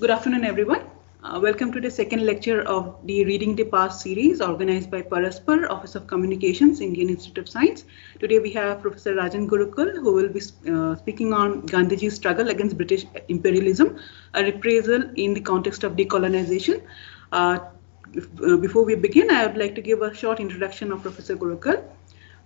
Good afternoon, everyone. Uh, welcome to the second lecture of the Reading the Past series organized by Paraspar, Office of Communications, Indian Institute of Science. Today we have Professor Rajan Gurukkal who will be uh, speaking on Gandhiji's struggle against British imperialism, a reprisal in the context of decolonization. Uh, uh before we begin, I would like to give a short introduction of Professor Gurukkal.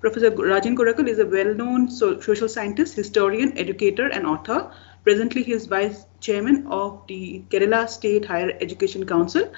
Professor Rajan Gurukkal is a well-known so social scientist, historian, educator, and author. Presently, he is vice chairman of the Kerala State Higher Education Council.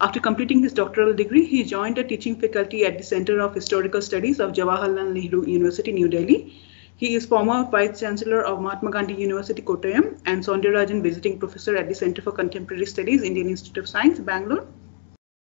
After completing his doctoral degree, he joined the teaching faculty at the Center of Historical Studies of Jawaharlal Nehru University, New Delhi. He is former Vice Chancellor of Mahatma Gandhi University, Kottayam, and Soundararajan Visiting Professor at the Center for Contemporary Studies, Indian Institute of Science, Bangalore.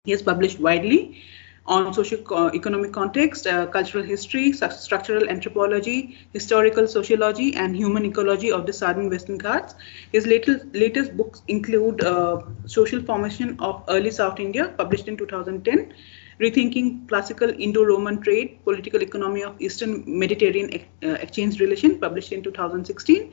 He has published widely on socio-economic context, uh, cultural history, structural anthropology, historical sociology, and human ecology of the southern Western Ghats. His latest, latest books include uh, Social Formation of Early South India, published in 2010, Rethinking Classical Indo-Roman Trade, Political Economy of Eastern Mediterranean uh, Exchange Relation, published in 2016,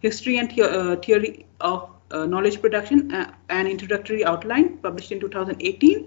History and the uh, Theory of uh, Knowledge Production, uh, an Introductory Outline, published in 2018,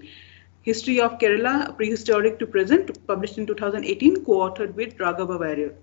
History of Kerala, Prehistoric to Present, published in 2018, co-authored with Raghava Varier.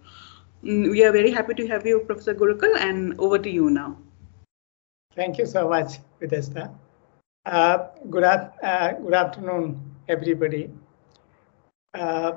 Mm, we are very happy to have you, Professor Gurukkal, and over to you now. Thank you so much, Videsta. Uh, good, uh, good afternoon, everybody. Uh,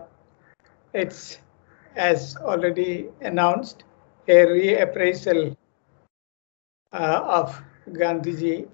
it's, as already announced, a reappraisal uh, of Gandhiji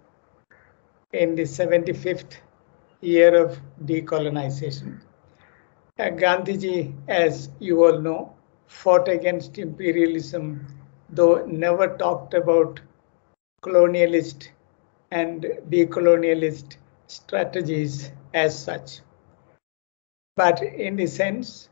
in the 75th year of decolonization. Uh, Gandhiji, as you all know, fought against imperialism, though never talked about colonialist and decolonialist strategies as such. But in the sense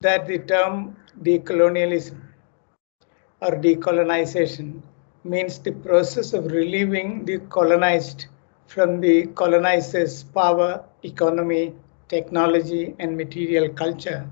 that the term decolonialism or decolonization means the process of relieving the colonized from the colonizers' power, economy, technology, and material culture,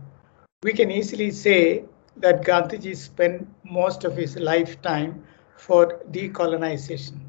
we can easily say that Gandhiji spent most of his lifetime for decolonization.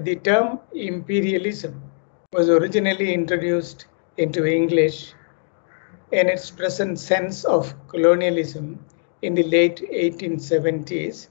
The term imperialism was originally introduced into English in its present sense of colonialism in the late 1870s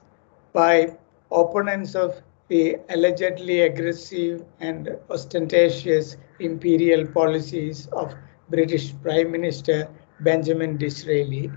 by opponents of the allegedly aggressive and ostentatious imperial policies of British Prime Minister Benjamin Disraeli,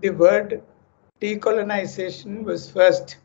the word decolonization was first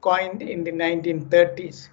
coined in the 1930s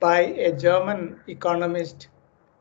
by a German economist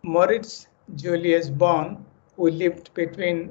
Moritz Julius Bonn, who lived between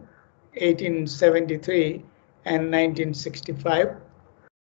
1873 and 1965.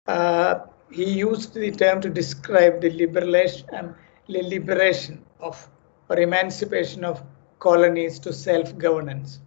Uh, he used the term to describe the liberation, um, liberation of or emancipation of colonies to self-governance.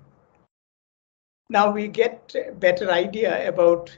Now we get a better idea about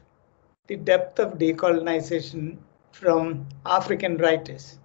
the depth of decolonization from African writers.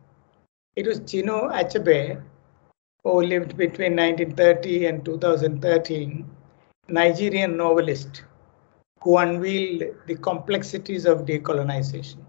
It was Chinua Achebe, who lived between 1930 and 2013, Nigerian novelist, who unveiled the complexities of decolonization.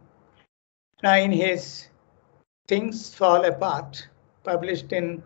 Now, in his Things Fall Apart, published in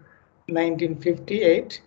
1958,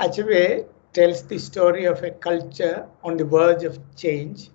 Achebe tells the story of a culture on the verge of change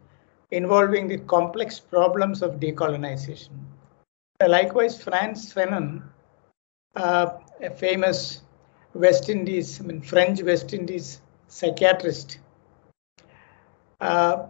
involving the complex problems of decolonization. Likewise, Frantz Fanon, uh, a famous West Indies, I mean French West Indies psychiatrist, uh,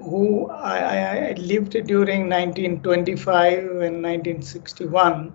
who I, I, lived during 1925 and 1961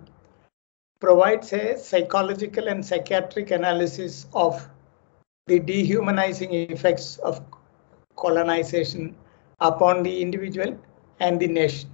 provides a psychological and psychiatric analysis of the dehumanizing effects of colonization upon the individual and the nation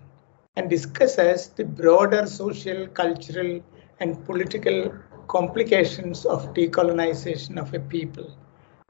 and discusses the broader social, cultural, and political complications of decolonization of a people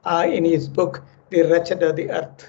uh, in his book, The Wretched of the Earth.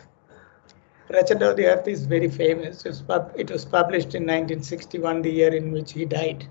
Wretched of the Earth is very famous. It was, it was published in 1961, the year in which he died.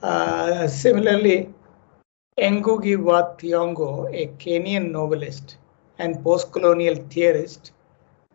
Uh, similarly, Ngugi wa Thiong'o, a Kenyan novelist and post-colonial theorist,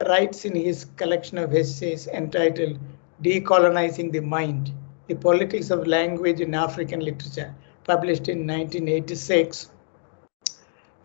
writes in his collection of essays entitled Decolonizing the Mind The Politics of Language in African Literature, published in 1986,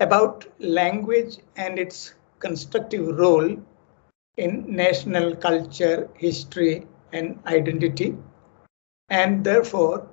about language and its constructive role in national culture, history, and identity. And therefore,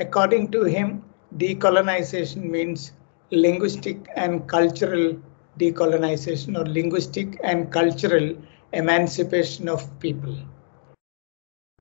according to him, decolonization means linguistic and cultural decolonization or linguistic and cultural emancipation of people.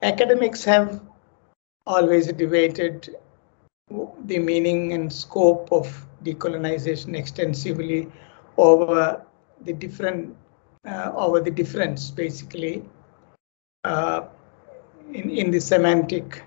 Academics have always debated the meaning and scope of decolonization extensively over the different uh, over the difference basically uh, in, in the semantic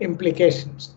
implications.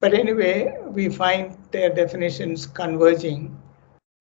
But anyway, we find their definitions converging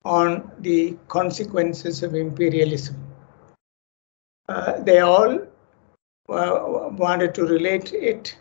on the consequences of imperialism. Uh, they all uh, wanted to relate it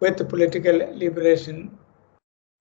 with the political liberation.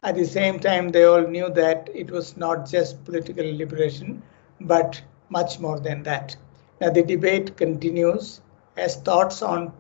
At the same time, they all knew that it was not just political liberation, but much more than that. Now, the debate continues as thoughts on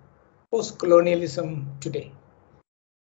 post-colonialism today.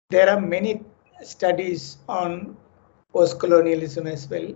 There are many studies on post-colonialism as well.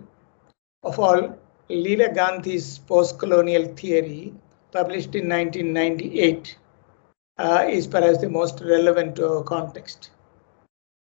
Of all, Leela Gandhi's post-colonial theory, published in 1998, uh, is perhaps the most relevant to our context.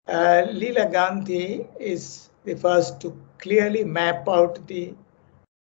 Uh, Leela Gandhi is the first to clearly map out the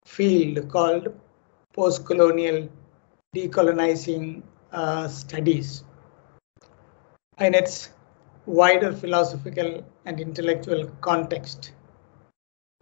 field called post-colonial decolonizing uh, studies. In its wider philosophical and intellectual context,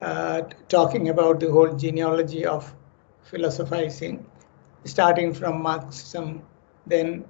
uh, talking about the whole genealogy of philosophizing, starting from Marxism, then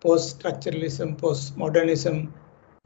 post-structuralism, post-modernism,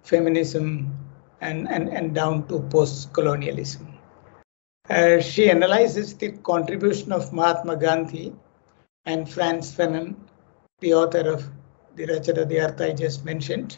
feminism, and, and, and down to post-colonialism. Uh, she analyzes the contribution of Mahatma Gandhi and Frantz Fanon, the author of the Rachata the I just mentioned,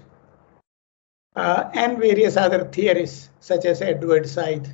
uh, and various other theories such as Edward Said,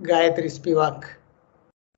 Gayatri Spivak,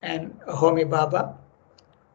and Homi Bhabha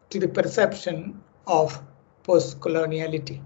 to the perception of post-coloniality.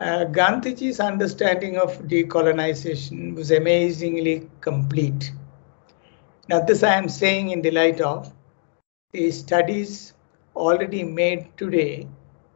Uh, Gandhiji's understanding of decolonization was amazingly complete. Now, this I am saying in the light of the studies already made today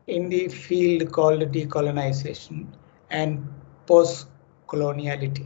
in the field called decolonization and post-coloniality.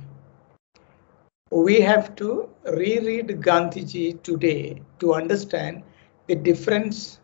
We have to reread Gandhiji today to understand the difference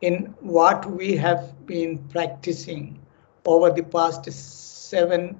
in what we have been practicing over the past seven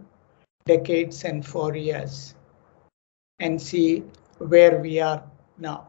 decades and four years and see where we are now.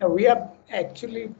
now. We are actually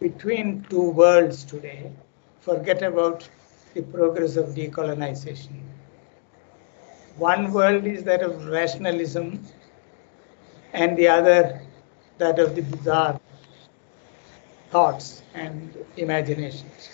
between two worlds today. Forget about the progress of decolonization. One world is that of rationalism and the other that of the bizarre thoughts and imaginations.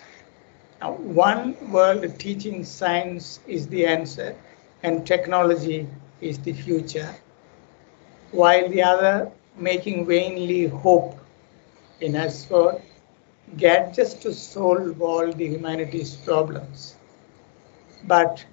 Now, one world teaching science is the answer and technology is the future, while the other uh, making vainly hope in us for gadgets to solve all the humanity's problems. But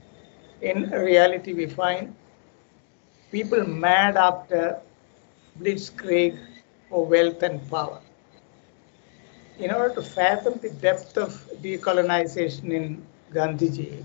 in reality, we find people mad after blitzkrieg for wealth and power in order to fathom the depth of decolonization in Gandhiji,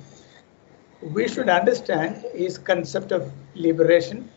we should understand his concept of liberation,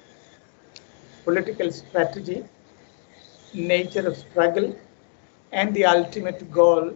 political strategy, nature of struggle, and the ultimate goal,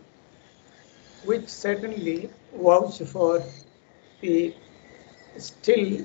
which certainly vouch for the still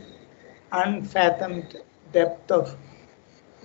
unfathomed depth of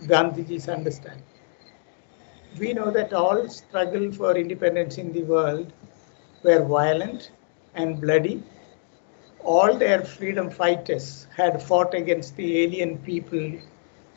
Gandhiji's understanding we know that all struggle for independence in the world were violent and bloody. All their freedom fighters had fought against the alien people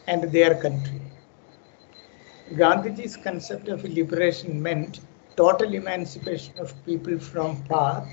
and their country. Gandhiji's concept of liberation meant total emancipation of people from power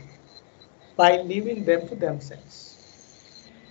by leaving them to themselves.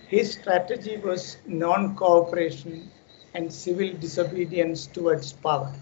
His strategy was non-cooperation and civil disobedience towards power.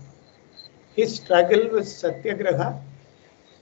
His struggle was satyagraha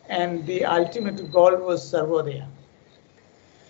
and the ultimate goal was sarvodaya.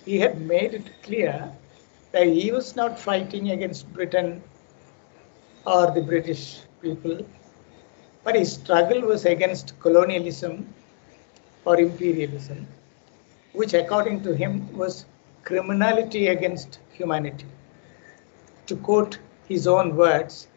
he had made it clear that he was not fighting against Britain or the British people, but his struggle was against colonialism or imperialism, which according to him was criminality against humanity. To quote his own words,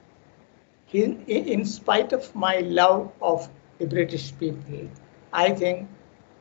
in, in spite of my love of the British people, I think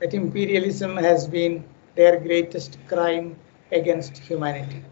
that imperialism has been their greatest crime against humanity.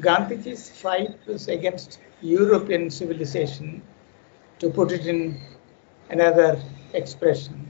Gandhiji's fight was against European civilization, to put it in another expression.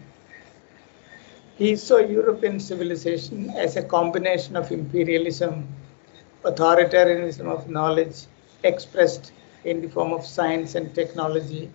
He saw European civilization as a combination of imperialism, authoritarianism of knowledge expressed in the form of science and technology,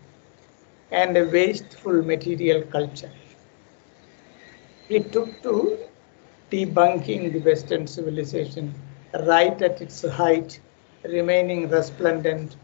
and a wasteful material culture. He took to debunking the Western civilization right at its height, remaining resplendent,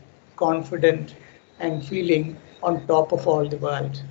confident, and feeling on top of all the world.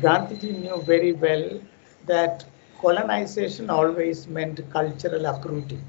Gandhiji knew very well that colonization always meant cultural uprooting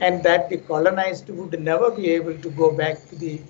and that the colonized would never be able to go back to the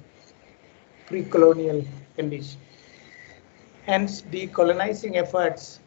pre-colonial condition. Hence, the decolonizing efforts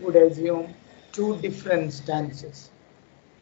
would assume two different stances,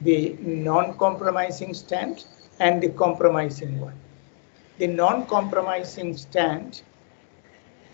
the non-compromising stand and the compromising one. The non-compromising stand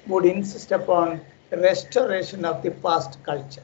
would insist upon restoration of the past culture,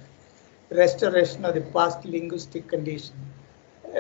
restoration of the past linguistic condition,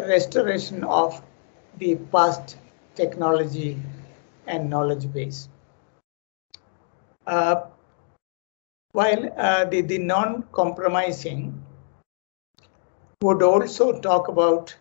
restoration of the past technology and knowledge base. Uh, while uh, the, the non-compromising would also talk about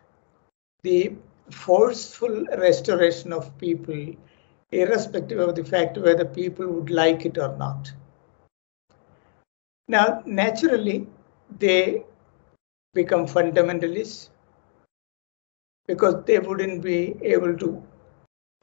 the forceful restoration of people, irrespective of the fact whether people would like it or not. Now, naturally, they become fundamentalists because they wouldn't be able to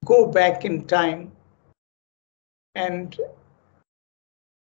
go back in time and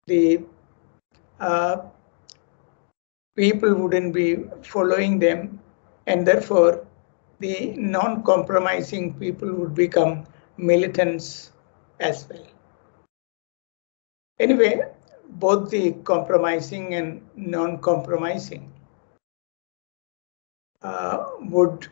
the uh, people wouldn't be following them and therefore the non-compromising people would become militants as well. Anyway, both the compromising and non-compromising uh, would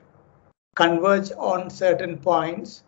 converge on certain points,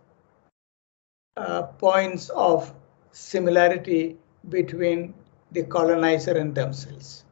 uh, points of similarity between the colonizer and themselves.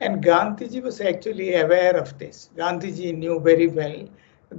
And Gandhiji was actually aware of this. Gandhiji knew very well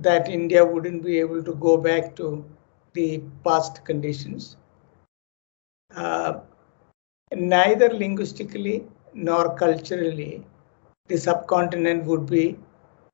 that India wouldn't be able to go back to the past conditions. Uh, neither linguistically nor culturally, the subcontinent would be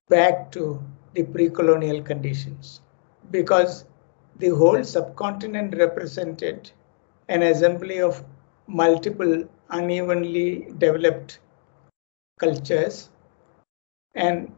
back to the pre-colonial conditions because the whole subcontinent represented an assembly of multiple unevenly developed cultures and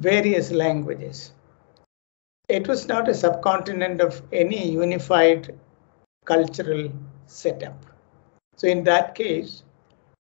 various languages. It was not a subcontinent of any unified cultural setup. So in that case,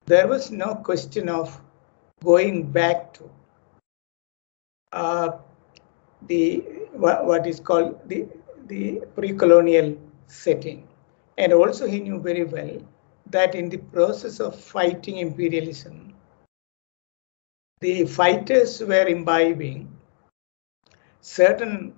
there was no question of going back to uh, the what, what is called the, the pre-colonial setting. And also he knew very well that in the process of fighting imperialism, the fighters were imbibing certain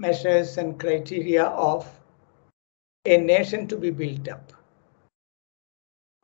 measures and criteria of a nation to be built up.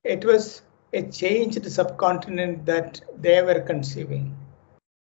It was a changed subcontinent that they were conceiving,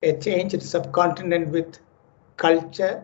a changed subcontinent with culture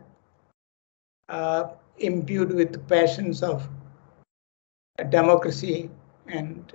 uh, imbued with passions of democracy and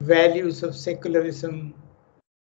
values of secularism,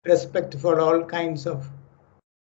respect for all kinds of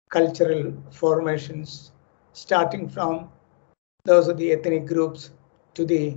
cultural formations, starting from those of the ethnic groups to the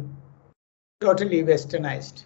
totally westernized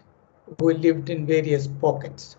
who lived in various pockets.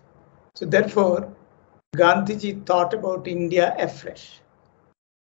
So therefore, Gandhiji thought about India afresh.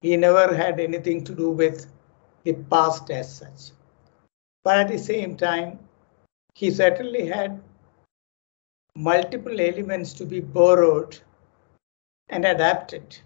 He never had anything to do with the past as such. But at the same time, he certainly had multiple elements to be borrowed and adapted,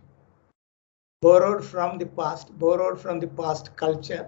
borrowed from the past, borrowed from the past culture,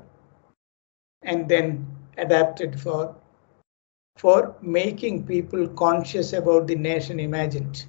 and then adapted for, for making people conscious about the nation imagined,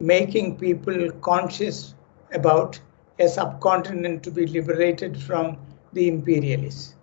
making people conscious about a subcontinent to be liberated from the imperialists.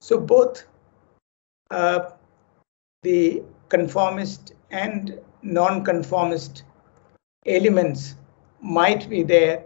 So both uh, the conformist and non-conformist elements might be there,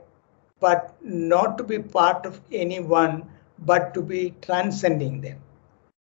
but not to be part of any one, but to be transcending them.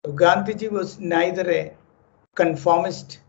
So Gandhiji was neither a conformist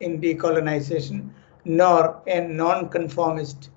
in decolonization nor a non-conformist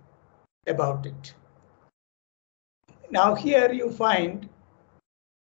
about it. Now here you find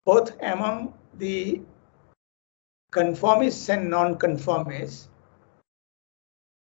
both among the conformists and non-conformists,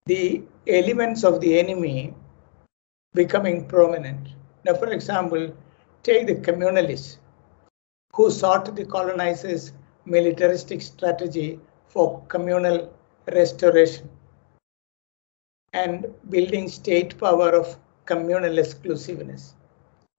the elements of the enemy becoming prominent. Now, for example, take the communalists who sought the colonizers' militaristic strategy for communal restoration and building state power of communal exclusiveness.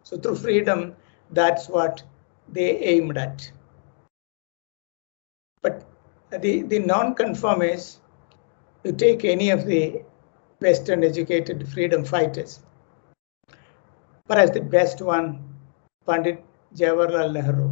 So through freedom, that's what they aimed at. But the, the non-conformists, you take any of the Western educated freedom fighters, perhaps the best one, Pandit Jawaharlal Nehru.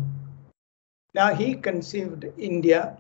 Now he conceived India,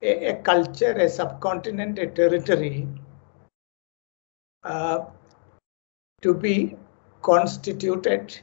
a, a culture, a subcontinent, a territory uh, to be constituted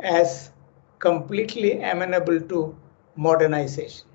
as completely amenable to modernization.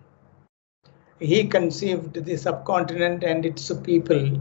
He conceived the subcontinent and its people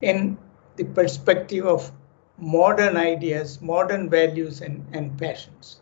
in the perspective of modern ideas, modern values and, and passions.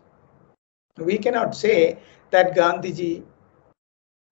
We cannot say that Gandhiji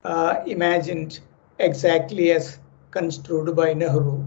uh, imagined exactly as construed by Nehru.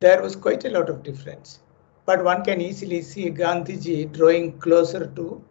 There was quite a lot of difference but one can easily see Gandhiji drawing closer to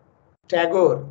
Tagore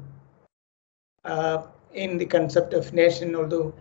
uh, in the concept of nation, although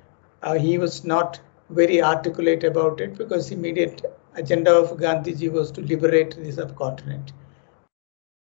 uh, he was not very articulate about it because immediate agenda of Gandhiji was to liberate the subcontinent.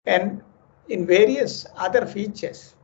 And in various other features,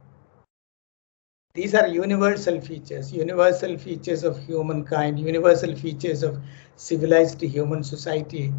these are universal features, universal features of humankind, universal features of civilized human society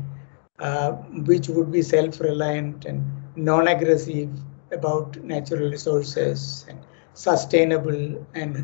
uh, which would be self-reliant and non-aggressive about natural resources and sustainable and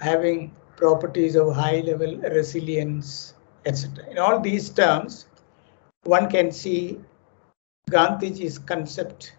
having properties of high level resilience, etc. In all these terms, one can see Gandhiji's concept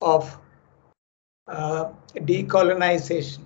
of uh, decolonization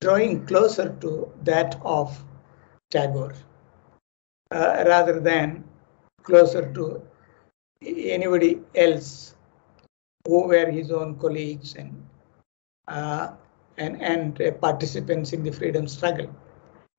drawing closer to that of Tagore uh, rather than closer to anybody else who were his own colleagues and uh, and and participants in the freedom struggle.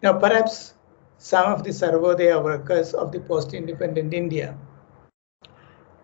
Now, perhaps some of the Sarvodaya workers of the post-independent India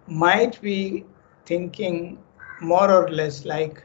might be thinking more or less like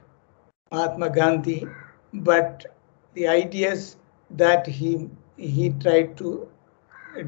Mahatma Gandhi, but the ideas that he he tried to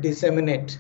disseminate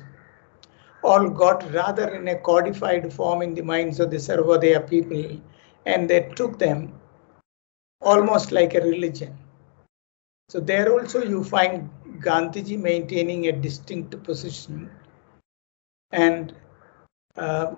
all got rather in a codified form in the minds of the Sarvodaya people, and they took them almost like a religion. So there also you find Gandhiji maintaining a distinct position, and uh,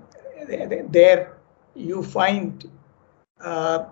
there you find uh,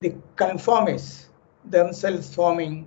the conformists themselves forming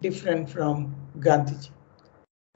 different from Gandhiji.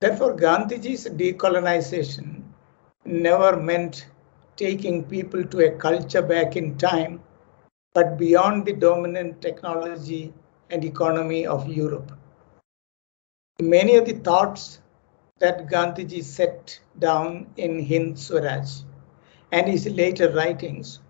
Therefore, Gandhiji's decolonization never meant taking people to a culture back in time, but beyond the dominant technology and economy of Europe. Many of the thoughts that Gandhiji set down in Hind Swaraj and his later writings,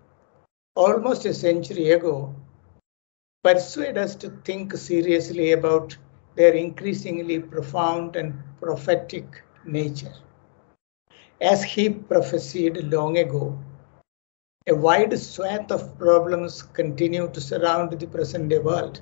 almost a century ago, persuade us to think seriously about their increasingly profound and prophetic nature. As he prophesied long ago, a wide swath of problems continue to surround the present day world.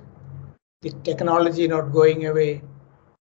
The technology not going away,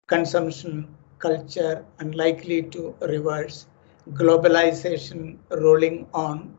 consumption culture unlikely to reverse, globalization rolling on,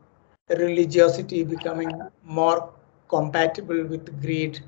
religiosity becoming more compatible with greed,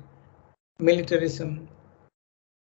militarism,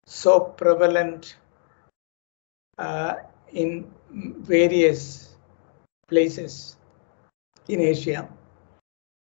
so prevalent uh, in various places in Asia,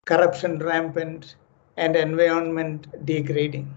corruption rampant and environment degrading.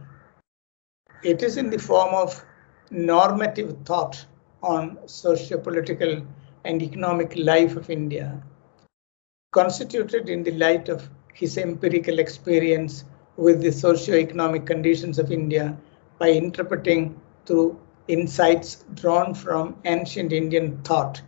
It is in the form of normative thought on socio-political and economic life of India, constituted in the light of his empirical experience with the socio-economic conditions of India by interpreting through insights drawn from ancient Indian thought,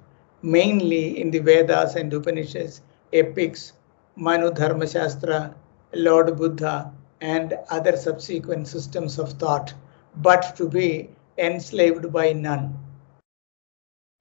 mainly in the Vedas and Upanishads, epics, Manu Dharma Shastra, Lord Buddha, and other subsequent systems of thought, but to be enslaved by none.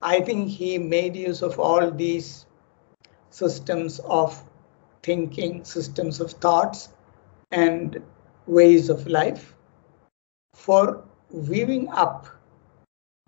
I think he made use of all these systems of thinking, systems of thoughts, and ways of life for weaving up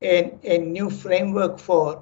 a, a new framework for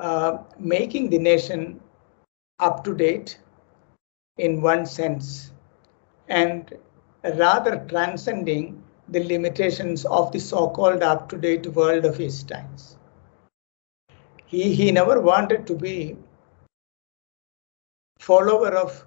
uh, making the nation up to date in one sense and rather transcending the limitations of the so-called up-to-date world of his times. He, he never wanted to be follower of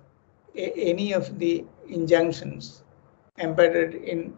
a, any of the injunctions embedded in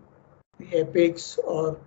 the epics or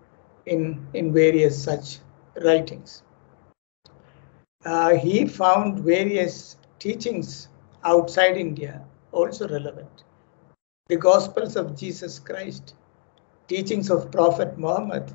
in, in various such writings. Uh, he found various teachings outside India also relevant. The Gospels of Jesus Christ, teachings of Prophet Muhammad,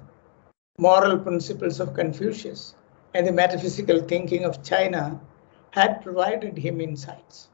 moral principles of Confucius, and the metaphysical thinking of China had provided him insights.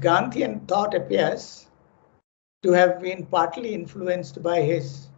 Gandhian thought appears to have been partly influenced by his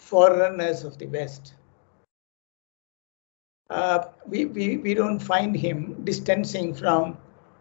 forerunners of the West. Uh, we, we, we don't find him distancing from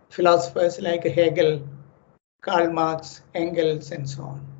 philosophers like Hegel, Karl Marx, Engels, and so on.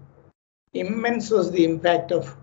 Immense was the impact of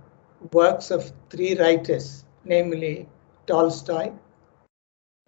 works of three writers, namely Tolstoy,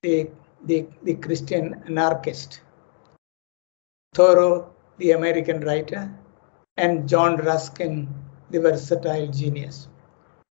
the, the, the Christian anarchist, Thoreau, the American writer, and John Ruskin, the versatile genius.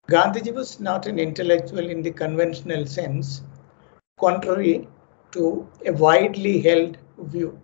Gandhiji was not an intellectual in the conventional sense, contrary to a widely held view.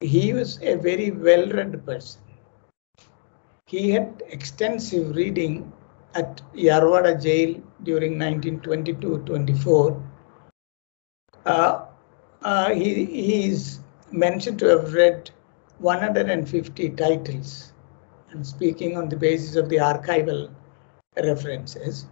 He was a very well-read person. He had extensive reading at Yerwada jail during 1922-24. Uh, uh, he, is mentioned to have read 150 titles and speaking on the basis of the archival references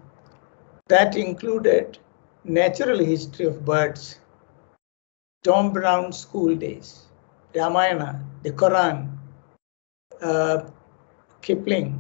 that included natural history of birds, Tom Brown's school days, Ramayana, the Quran, uh, Kipling,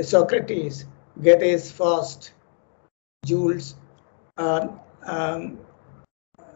Socrates, Goethe's Faust, Jules' uh, um,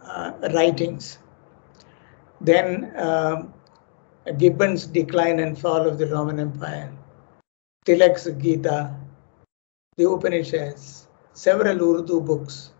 uh, writings. Then um, Gibbon's Decline and Fall of the Roman Empire, Tilak's Gita, the Upanishads, several Urdu books,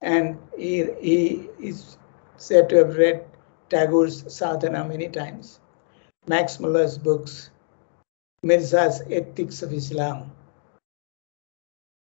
and he, he is said to have read Tagore's Sadhana many times, Max Muller's books, Mirza's Ethics of Islam,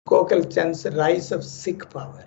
Gokal Chand's Rise of Sikh Power,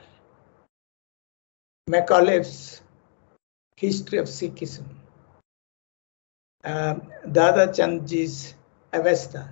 Macaulay's History of Sikhism, uh, Dada Chandji's Avesta,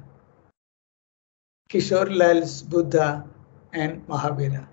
Kishore Lal's Buddha and Mahavira,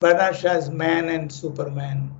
Bernard Shaw's Man and Superman,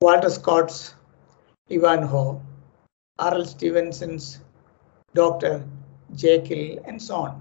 Walter Scott's Ivanhoe, R.L. Stevenson's Dr. Jekyll, and so on.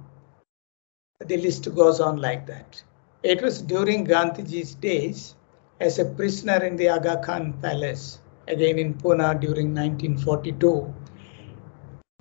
The list goes on like that. It was during Gandhiji's days as a prisoner in the Aga Khan Palace, again in Pune during 1942.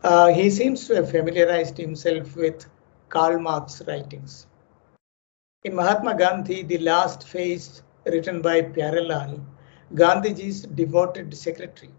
Uh, he seems to have familiarized himself with Karl Marx writings. In Mahatma Gandhi, the last phase written by Pyarelal, Gandhiji's devoted secretary,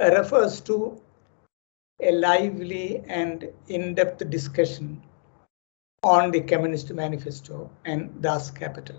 refers to a lively and in-depth discussion on the Communist Manifesto and Das Kapital.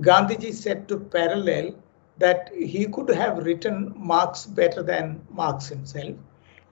Gandhiji said to Pyarelal that he could have written Marx better than Marx himself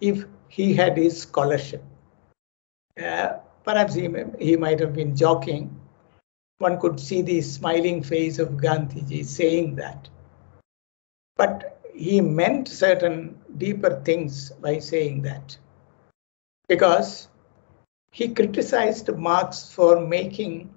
if he had his scholarship. Uh, perhaps he, he might have been joking. One could see the smiling face of Gandhiji saying that. But he meant certain deeper things by saying that. Because he criticized Marx for making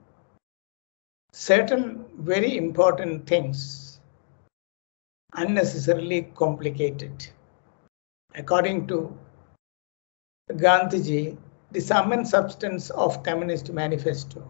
certain very important things unnecessarily complicated. According to Gandhiji, the sum and substance of Communist Manifesto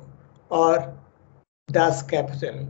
or Das Kapital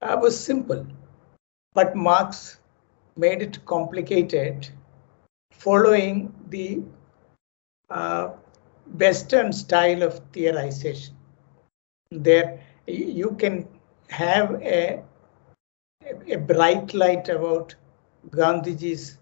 uh, was simple, but Marx made it complicated following the uh, Western style of theorization. There, you can have a, a bright light about Gandhiji's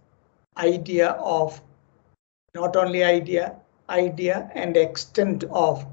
idea of not only idea, idea and extent of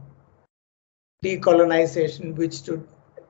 decolonization which should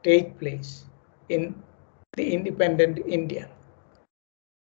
take place in the independent India.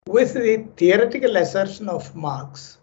With the theoretical assertion of Marx,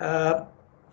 uh,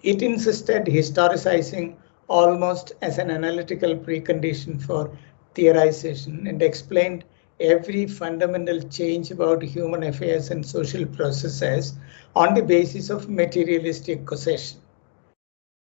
it insisted historicizing almost as an analytical precondition for theorization and explained every fundamental change about human affairs and social processes on the basis of materialistic causation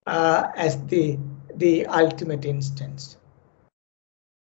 uh, as the, the ultimate instance.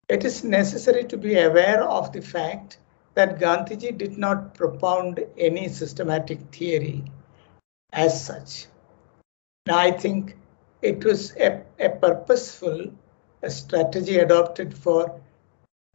It is necessary to be aware of the fact that Gandhiji did not propound any systematic theory as such. Now, I think it was a, a purposeful a strategy adopted for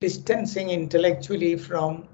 distancing intellectually from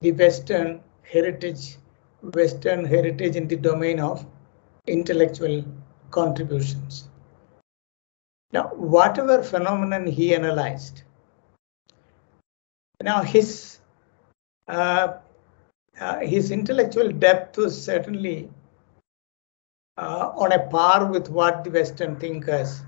the Western heritage, Western heritage in the domain of intellectual contributions. Now, whatever phenomenon he analyzed, now his his intellectual depth was certainly uh, on a par with what the Western thinkers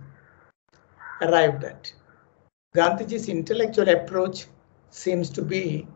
arrived at. Gandhiji's intellectual approach seems to be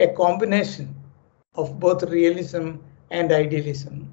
a combination of both realism and idealism.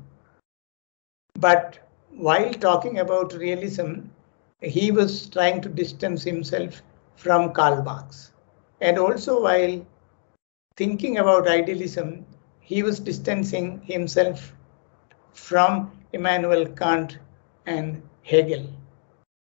But while talking about realism, he was trying to distance himself from Karl Marx. And also while thinking about idealism, he was distancing himself from Immanuel Kant and Hegel.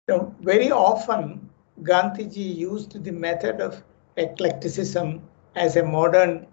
So very often, Gandhiji used the method of eclecticism as a modern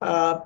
uh,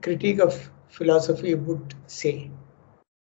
critique of philosophy would say.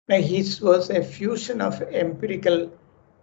Now, his was a fusion of empirical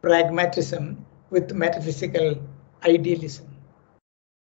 pragmatism with metaphysical idealism.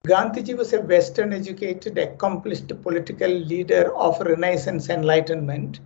Gandhiji was a Western educated, accomplished political leader of Renaissance Enlightenment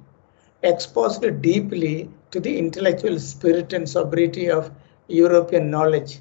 exposed deeply to the intellectual spirit and sobriety of European knowledge,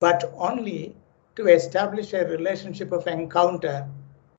but only to establish a relationship of encounter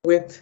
with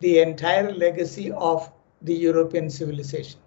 the entire legacy of the European civilization.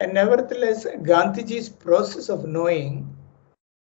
And nevertheless, Gandhiji's process of knowing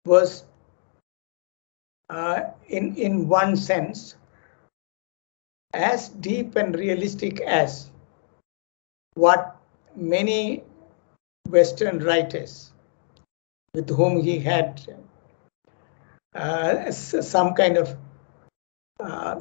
was, uh, in, in one sense, as deep and realistic as what many Western writers with whom he had uh, some kind of uh,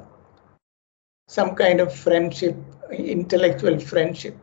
some kind of friendship, intellectual friendship.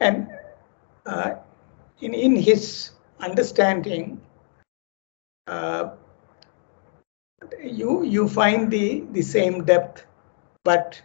And uh, in, in his understanding, uh, you you find the the same depth, but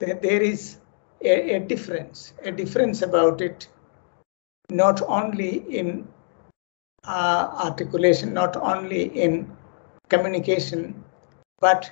there is a, a difference, a difference about it, not only in uh, articulation, not only in communication, but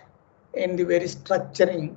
in the very structuring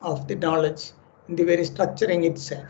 of the knowledge, in the very structuring itself.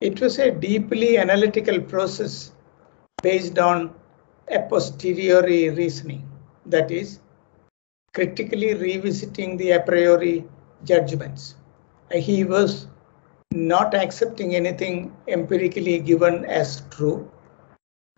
It was a deeply analytical process based on a posteriori reasoning, that is, critically revisiting the a priori judgments he was not accepting anything empirically given as true.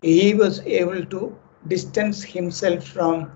He was able to distance himself from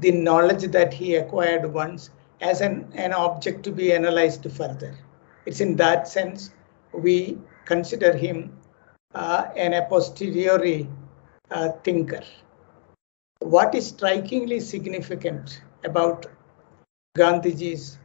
the knowledge that he acquired once as an, an object to be analyzed further. It's in that sense we consider him uh, an a posteriori uh, thinker. What is strikingly significant about Gandhiji's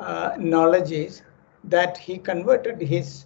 uh, knowledge is that he converted his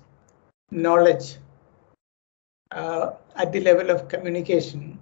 knowledge uh, at the level of communication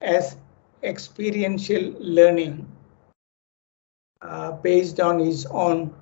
as experiential learning uh, based on his own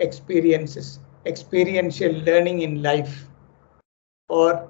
experiences, experiential learning in life, or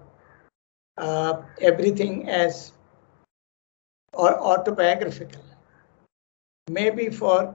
uh, everything as or autobiographical, maybe for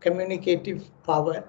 communicative power,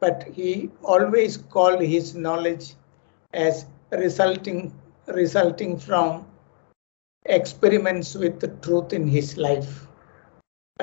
but he always called his knowledge as resulting resulting from experiments with the truth in his life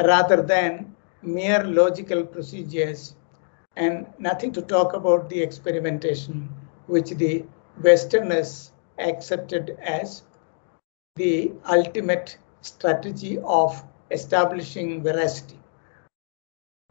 rather than mere logical procedures and nothing to talk about the experimentation which the westerners accepted as the ultimate strategy of establishing veracity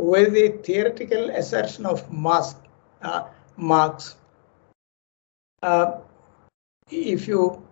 with the theoretical assertion of Marx, uh, Marx uh, if you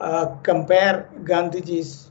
uh, compare Gandhiji's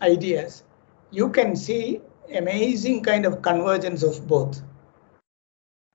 ideas, you can see amazing kind of convergence of both.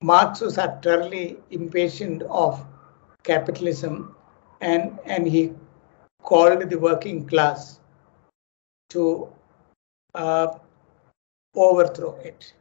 Marx was utterly impatient of capitalism and, and he called the working class to uh, overthrow it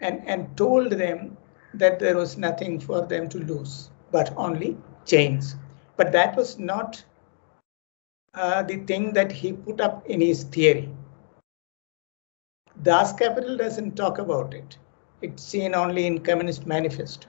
and, and told them that there was nothing for them to lose, but only chains. But that was not uh, the thing that he put up in his theory. Das Kapital doesn't talk about it. It's seen only in Communist Manifesto.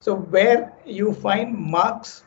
So where you find Marx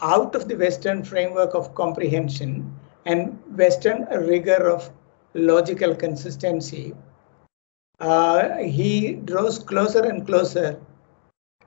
out of the Western framework of comprehension and Western rigor of logical consistency, uh, he draws closer and closer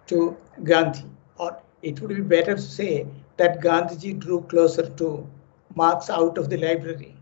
to Gandhi. Or it would be better to say that Gandhiji drew closer to Marx out of the library,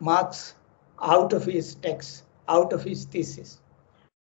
Marx out of his text, out of his thesis,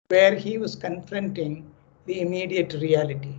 where he was confronting the immediate reality.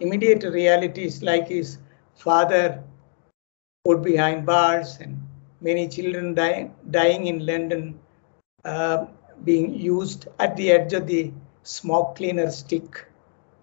Immediate reality is like his father put behind bars and many children dying, dying in London uh, being used at the edge of the smoke cleaner stick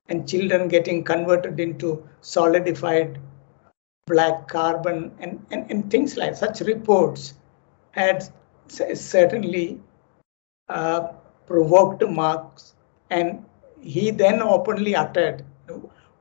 and children getting converted into solidified black carbon and, and, and things like such reports had certainly uh, provoked Marx and he then openly uttered,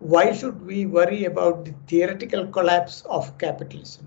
why should we worry about the theoretical collapse of capitalism?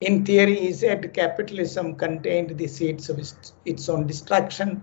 In theory, he said capitalism contained the seeds of its own destruction,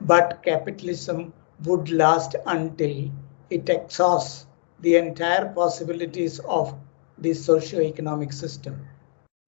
but capitalism would last until it exhausts the entire possibilities of the socio-economic system,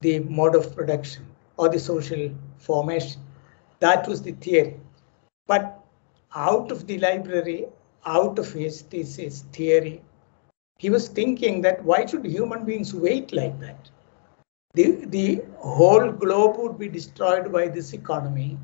the mode of production or the social formation. That was the theory. But out of the library, out of his thesis theory, he was thinking that why should human beings wait like that? The, the whole globe would be destroyed by this economy.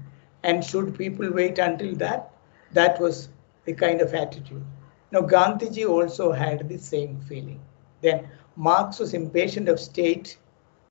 And should people wait until that? That was the kind of attitude. Now, Gandhiji also had the same feeling. Then Marx was impatient of state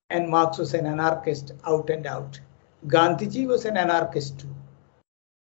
and Marx was an anarchist out and out. Gandhiji was an anarchist too.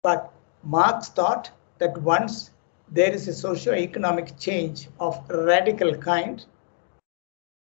But Marx thought that once there is a socio-economic change of radical kind,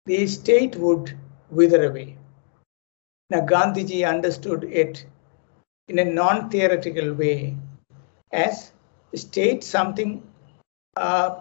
the state would wither away. Now, Gandhiji understood it in a non-theoretical way as state something uh,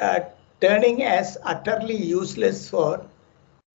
uh, turning as utterly useless for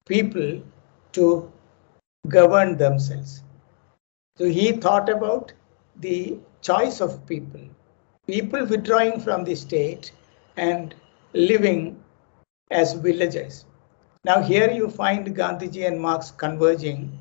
people to govern themselves. So he thought about the choice of people, people withdrawing from the state and living as villagers. Now here you find Gandhiji and Marx converging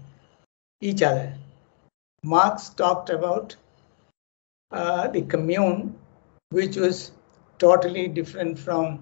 each other. Marx talked about uh, the commune, which was totally different from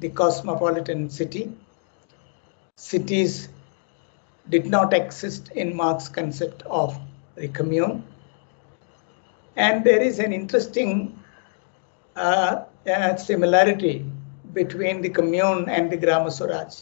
the cosmopolitan city. Cities did not exist in Marx's concept of the commune. And there is an interesting uh, uh, similarity between the commune and the Grama Swaraj.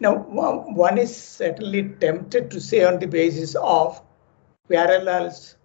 Now, one is certainly tempted to say on the basis of Pyarelal's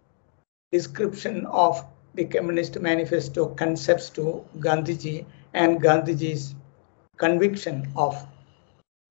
description of the Communist Manifesto concepts to Gandhiji and Gandhiji's conviction of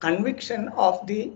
conviction of the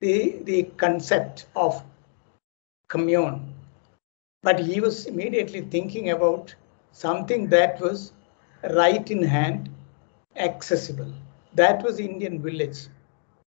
the the concept of commune but he was immediately thinking about something that was right in hand accessible. That was indian village.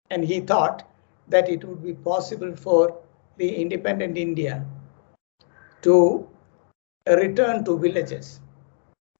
And he thought that it would be possible for the independent india to return to villages.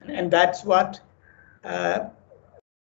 And that's what uh,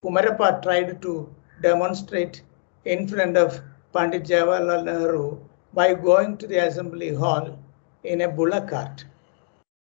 Kumarappa tried to demonstrate in front of Pandit Jawaharlal Nehru by going to the assembly hall in a bullock cart.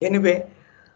Anyway,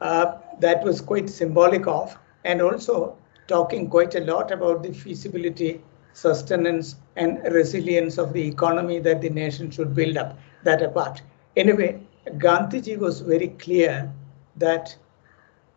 uh, that was quite symbolic of and also talking quite a lot about the feasibility, sustenance and resilience of the economy that the nation should build up, that apart. Anyway, Gandhiji was very clear that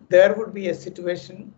there would be a situation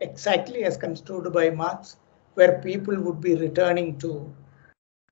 exactly as construed by Marx, where people would be returning to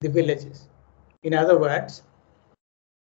the villages. In other words,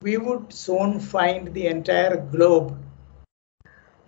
we would soon find the entire globe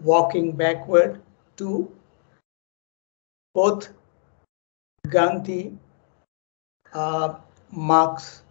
walking backward to both Gandhi, uh, Marx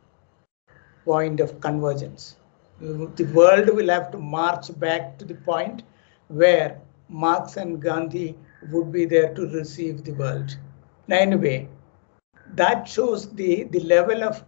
point of convergence. The world will have to march back to the point where Marx and Gandhi would be there to receive the world. Now, anyway, that shows the, the level of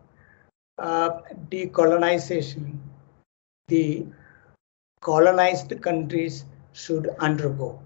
uh, decolonization the colonized countries should undergo.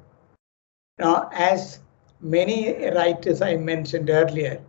Now, as many writers I mentioned earlier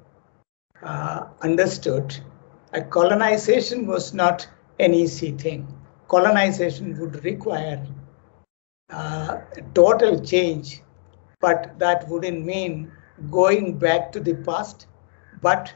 uh, understood, a colonization was not an easy thing. Colonization would require uh, total change but that wouldn't mean going back to the past, but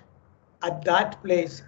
at that place,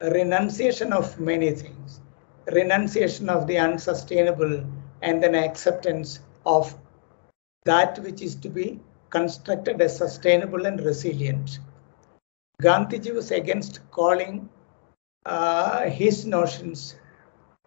renunciation of many things, renunciation of the unsustainable, and then acceptance of that which is to be constructed as sustainable and resilient. Gandhiji was against calling uh, his notions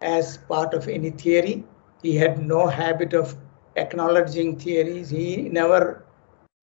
as part of any theory. He had no habit of acknowledging theories. He never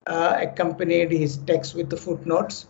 uh, accompanied his text with the footnotes.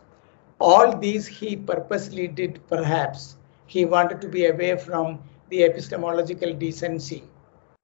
All these he purposely did, perhaps. He wanted to be away from the epistemological decency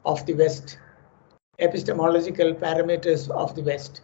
of the West, epistemological parameters of the West.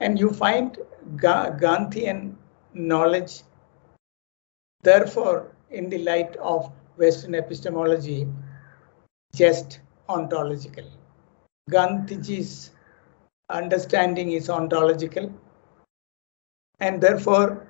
And you find Ga Gandhian knowledge, therefore, in the light of Western epistemology, just ontological. Gandhiji's understanding is ontological and therefore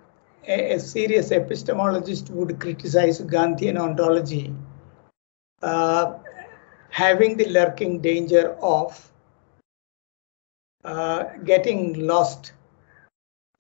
a, a, serious epistemologist would criticize Gandhian ontology uh, having the lurking danger of uh, getting lost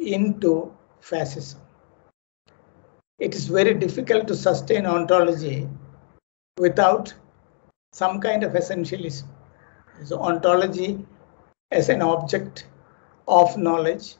into fascism. It is very difficult to sustain ontology without some kind of essentialism. So ontology as an object of knowledge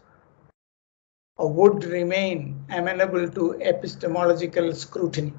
would remain amenable to epistemological scrutiny.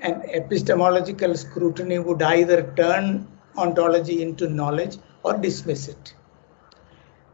And epistemological scrutiny would either turn ontology into knowledge or dismiss it.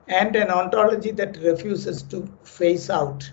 And an ontology that refuses to face out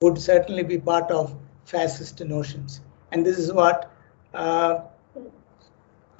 would certainly be part of fascist notions. And this is what uh,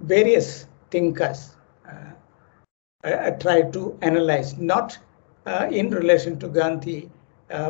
various thinkers uh, uh, try to analyze, not uh, in relation to Gandhi,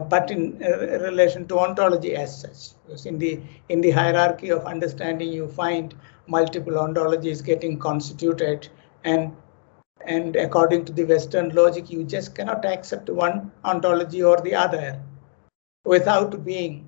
but in uh, relation to ontology as such. Because in the in the hierarchy of understanding, you find multiple ontologies getting constituted, and and according to the Western logic, you just cannot accept one ontology or the other without being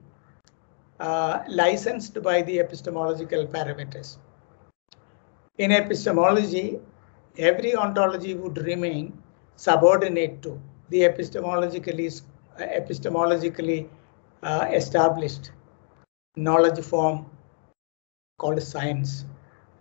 uh, licensed by the epistemological parameters. In epistemology, every ontology would remain subordinate to the epistemologically, epistemologically uh, established knowledge form called science.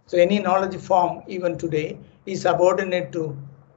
So any knowledge form even today is subordinate to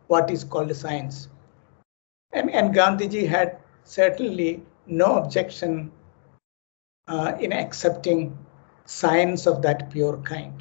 what is called science. And, and Gandhiji had certainly no objection uh, in accepting science of that pure kind.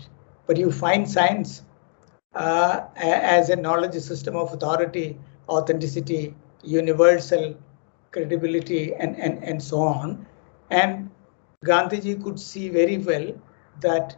But you find science uh, as a knowledge system of authority, authenticity, universal credibility, and, and, and so on. And Gandhiji could see very well that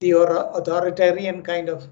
the authoritarian kind of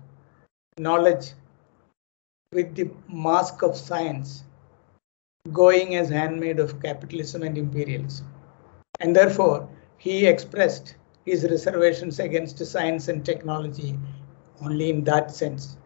knowledge with the mask of science going as handmaid of capitalism and imperialism. And therefore, he expressed his reservations against science and technology only in that sense.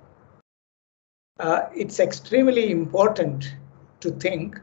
Uh, it's extremely important to think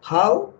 how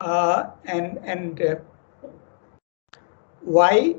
uh, and and uh, why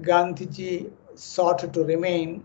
Gandhiji sought to remain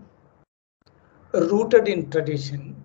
rooted in tradition,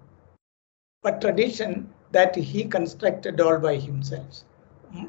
but tradition that he constructed all by himself.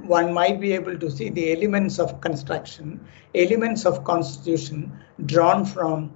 One might be able to see the elements of construction, elements of constitution drawn from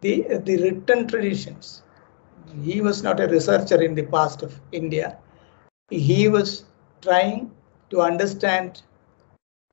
the, the written traditions. He was not a researcher in the past of India. He was trying to understand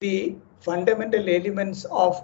the fundamental elements of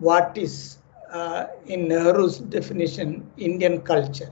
what is, uh, in Nehru's definition, Indian culture.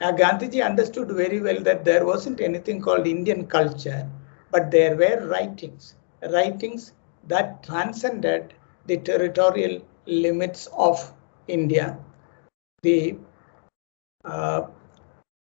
Now, Gandhiji understood very well that there wasn't anything called Indian culture, but there were writings, writings that transcended the territorial limits of India, the uh,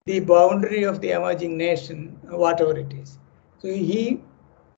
the boundary of the emerging nation, whatever it is. So he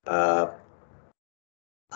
uh,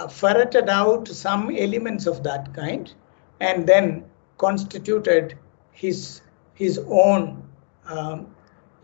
ferreted out some elements of that kind and then constituted his his own um,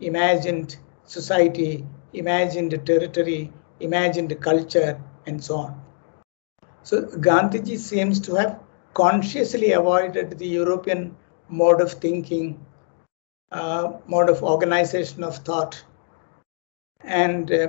imagined society, imagined territory, imagined culture, and so on. So Gandhiji seems to have consciously avoided the European mode of thinking, uh, mode of organization of thought, and uh,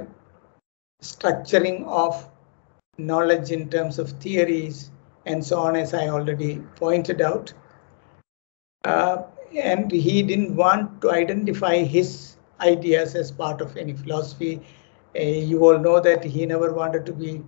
structuring of knowledge in terms of theories and so on, as I already pointed out. Uh, and he didn't want to identify his ideas as part of any philosophy. Uh, you all know that he never wanted to be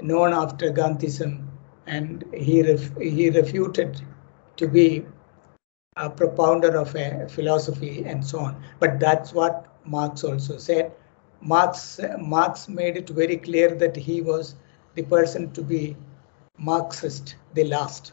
known after Gandhism, and he ref he refuted to be a propounder of a philosophy and so on. But that's what Marx also said. Marx Marx made it very clear that he was the person to be Marxist, the last.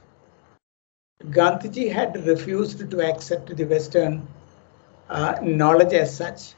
Gandhiji had refused to accept the Western uh, knowledge as such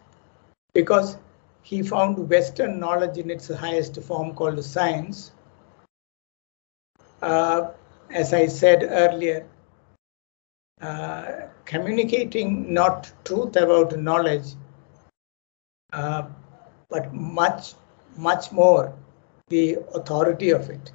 because he found Western knowledge in its highest form called science. Uh, as I said earlier, uh, communicating not truth about knowledge, uh, but much, much more the authority of it,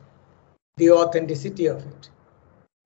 the authenticity of it.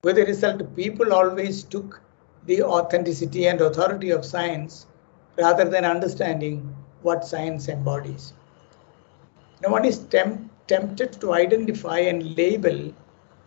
With a result, people always took the authenticity and authority of science rather than understanding what science embodies. Now one is temp tempted to identify and label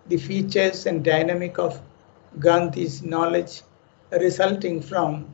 the features and dynamic of Gandhi's knowledge resulting from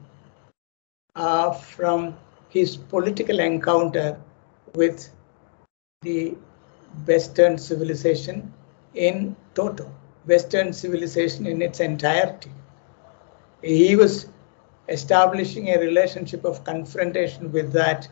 uh, from his political encounter with the Western civilization in toto, Western civilization in its entirety. He was establishing a relationship of confrontation with that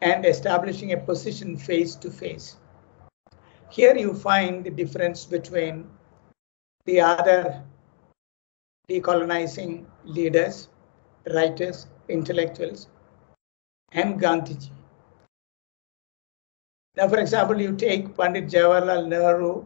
and establishing a position face to face. Here you find the difference between the other decolonizing leaders, writers, intellectuals, and Gandhiji. Now, for example, you take Pandit Jawaharlal Nehru,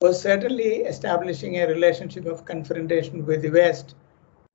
was certainly establishing a relationship of confrontation with the West,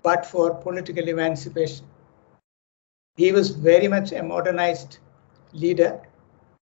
but for political emancipation. He was very much a modernized leader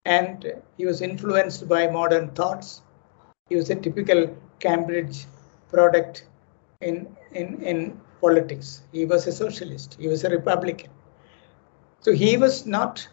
and he was influenced by modern thoughts. He was a typical Cambridge product in, in, in politics. He was a socialist, he was a Republican. So he was not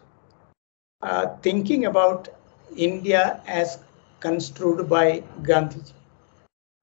uh, thinking about India as construed by Gandhiji.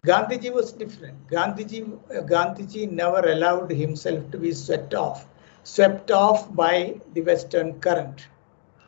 Gandhiji was different. Gandhiji, uh, Gandhiji never allowed himself to be swept off, swept off by the Western current.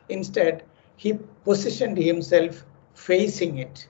Instead, he positioned himself facing it,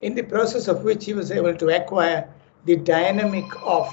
in the process of which he was able to acquire the dynamic of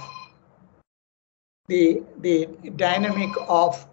the, the dynamic of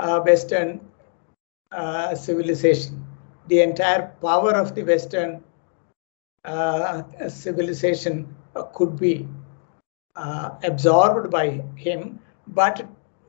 uh, Western uh, civilization, the entire power of the Western uh, civilization uh, could be uh, absorbed by him, but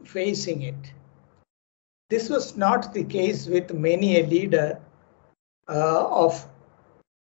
facing it. This was not the case with many a leader uh, of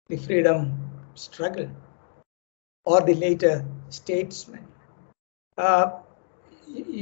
the freedom struggle or the later statesmen. Uh,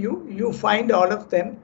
you, you find all of them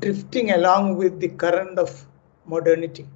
drifting along with the current of modernity.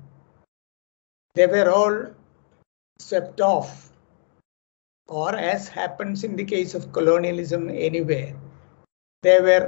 They were all swept off, or as happens in the case of colonialism anywhere, they were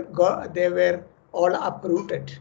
they were all uprooted,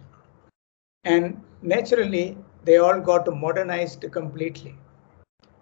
and naturally they all got modernized completely.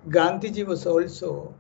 Gandhiji was also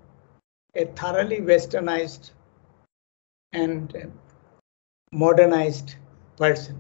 a thoroughly westernized and modernized person.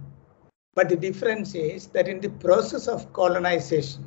But the difference is that in the process of colonization,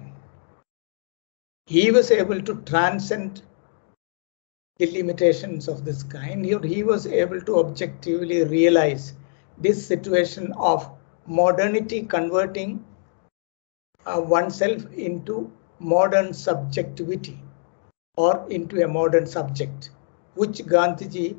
he was able to transcend the limitations of this kind. He, he was able to objectively realize this situation of modernity converting uh, oneself into modern subjectivity or into a modern subject, which Gandhiji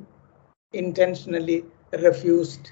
intentionally refused.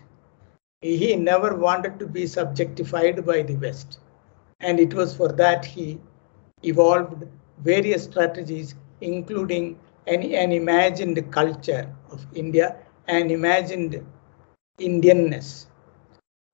He never wanted to be subjectified by the West. And it was for that he evolved various strategies, including an, an imagined culture of India and imagined Indianness.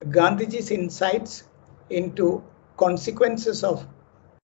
Gandhiji's insights into consequences of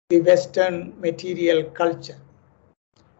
the Western material culture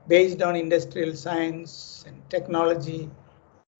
based on industrial science and technology,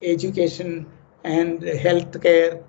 education and healthcare,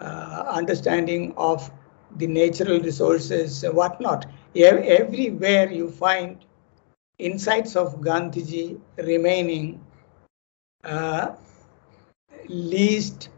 uh, understanding of the natural resources, whatnot everywhere you find insights of Gandhiji remaining uh, least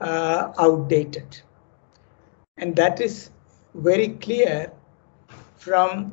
uh, outdated. And that is very clear from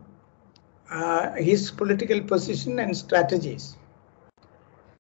uh, his political position and strategies.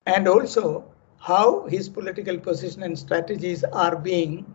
And also how his political position and strategies are being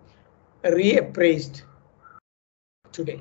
reappraised today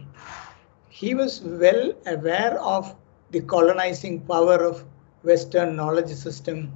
he was well aware of the colonizing power of Western knowledge system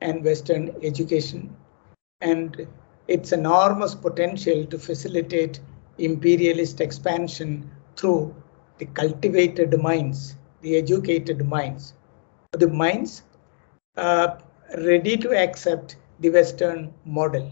and Western education and its enormous potential to facilitate imperialist expansion through the cultivated minds, the educated minds, the minds uh, ready to accept the Western model.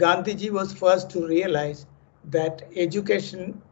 Gandhiji was first to realize that education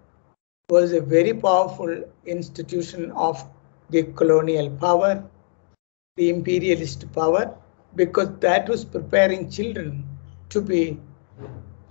was a very powerful institution of the colonial power, the imperialist power, because that was preparing children to be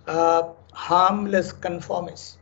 uh, harmless conformists.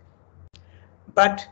But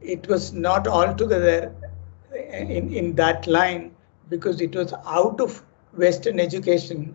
it was not altogether in, in that line because it was out of Western education,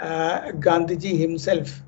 uh, Gandhiji himself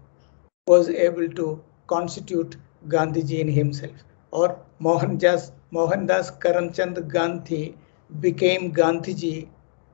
was able to constitute Gandhiji in himself or Mohandas, Mohandas Karamchand Gandhi became Gandhiji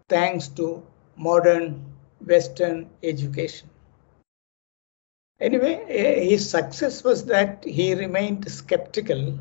thanks to modern Western education. Anyway, eh, his success was that he remained skeptical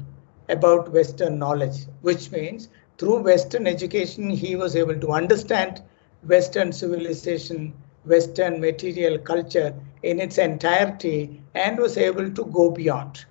about Western knowledge, which means through Western education, he was able to understand Western civilization, Western material culture in its entirety, and was able to go beyond.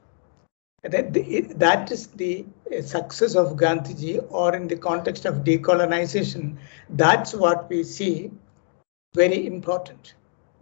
That, is the success of Gandhiji, or in the context of decolonization, that's what we see very important.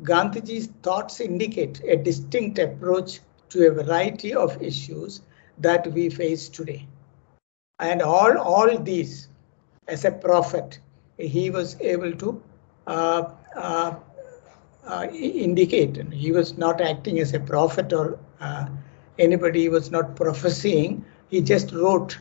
Gandhiji's thoughts indicate a distinct approach to a variety of issues that we face today. And all, all these, as a prophet, he was able to uh, uh, uh, indicate. He was not acting as a prophet or uh, anybody. He was not prophesying. He just wrote.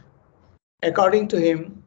According to him,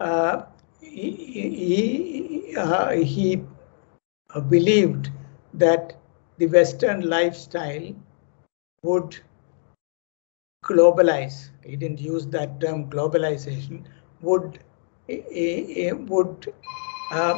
uh, he he, uh, he believed that the Western lifestyle would globalize. He didn't use that term globalization. Would would uh,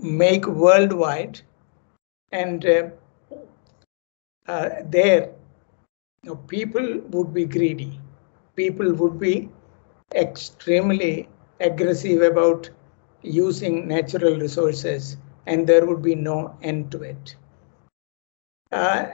make worldwide and uh, uh, there you know, people would be greedy. People would be extremely aggressive about using natural resources and there would be no end to it. Uh,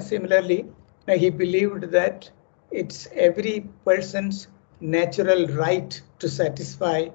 similarly, he believed that it's every person's natural right to satisfy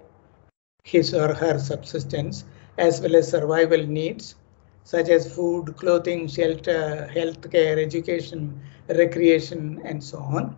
his or her subsistence as well as survival needs such as food, clothing, shelter, healthcare, education, recreation, and so on.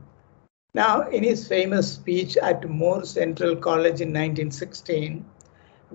Now, in his famous speech at Muir Central College in 1916,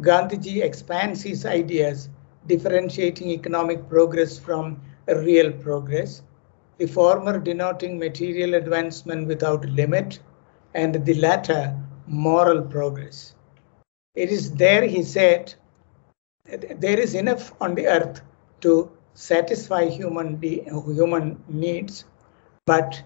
Gandhiji expands his ideas, differentiating economic progress from real progress, the former denoting material advancement without limit, and the latter moral progress. It is there, he said, there is enough on the earth to satisfy human, human needs, but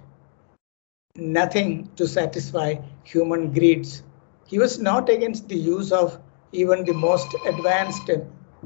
nothing to satisfy human greeds. He was not against the use of even the most advanced.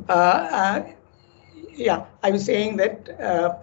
Uh, uh, yeah, I was saying that uh,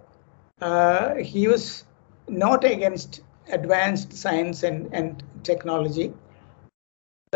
uh he was not against advanced science and, and technology,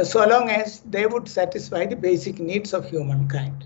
so long as they would satisfy the basic needs of humankind.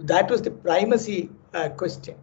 That was the primacy uh, question.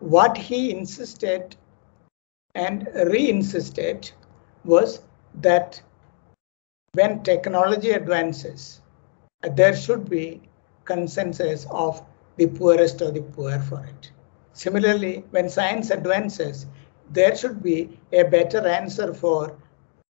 What he insisted and re-insisted was that when technology advances, uh, there should be consensus of the poorest or the poor for it. Similarly, when science advances, there should be a better answer for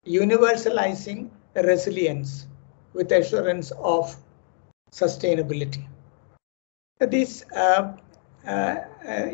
universalizing resilience with assurance of sustainability. This uh, uh, uh,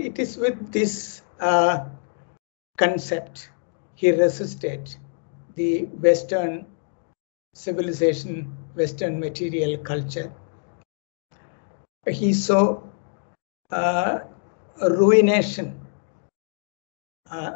it is with this uh, concept he resisted the Western civilization, Western material culture. He saw uh, ruination uh,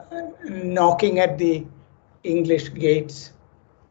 knocking at the English gates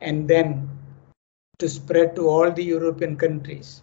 and then to spread to all the European countries.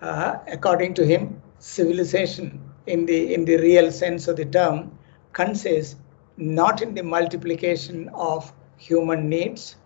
Uh, according to him, civilization in the in the real sense of the term consists not in the multiplication of human needs,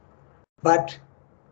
but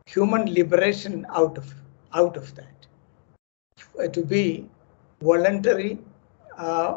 human liberation out of out of that. Uh, to be voluntary, uh,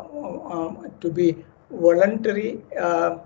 um, to be voluntary, uh,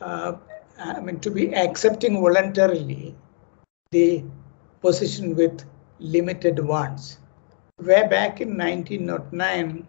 uh, I mean, to be accepting voluntarily the position with limited wants. Way back in 1909,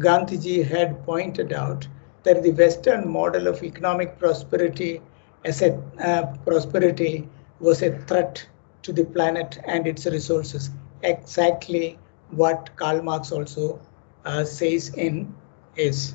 Gandhiji had pointed out that the Western model of economic prosperity as a uh, prosperity was a threat to the planet and its resources. Exactly what Karl Marx also uh, says in his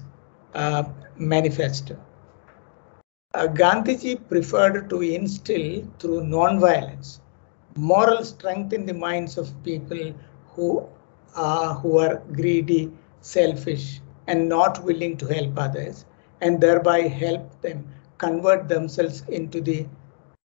uh, manifesto. Uh, Gandhiji preferred to instill through non-violence moral strength in the minds of people who are, who are greedy, selfish, and not willing to help others, and thereby help them convert themselves into the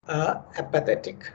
uh, apathetic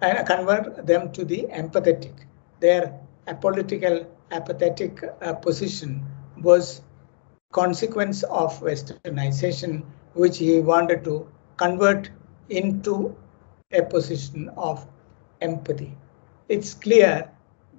and convert them to the empathetic. Their apolitical, apathetic uh, position was consequence of westernization, which he wanted to convert into a position of empathy. It's clear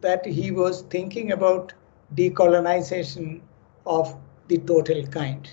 that he was thinking about decolonization of the total kind.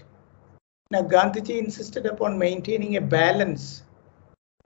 Now, Gandhiji insisted upon maintaining a balance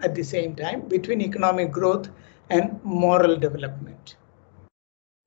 at the same time between economic growth and moral development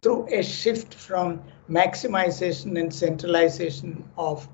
through a shift from maximization and centralization of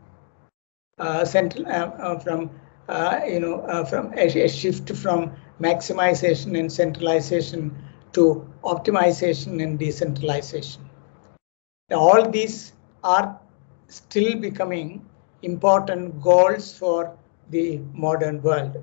uh, central uh, uh, from uh, you know uh, from a, a, shift from maximization and centralization to optimization and decentralization. Now, all these are still becoming important goals for the modern world.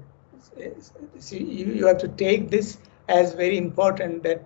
You, you have to take this as very important that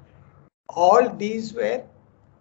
all these were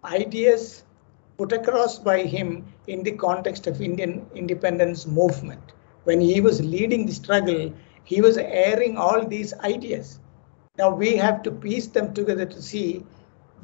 ideas put across by him in the context of Indian independence movement. When he was leading the struggle, he was airing all these ideas. Now we have to piece them together to see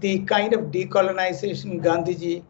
the kind of decolonization Gandhiji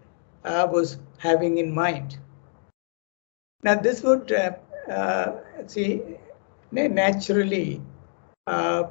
uh, was having in mind. Now this would uh, uh, see naturally uh,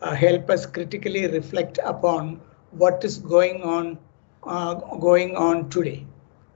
uh, help us critically reflect upon what is going on uh, going on today.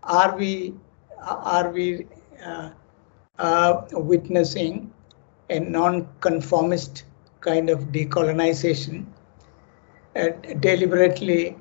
Are we are we witnessing a non-conformist kind of decolonization, uh, deliberately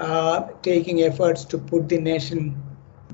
uh, taking efforts to put the nation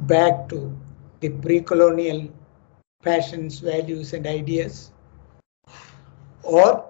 back to the pre-colonial passions, values, and ideas? Or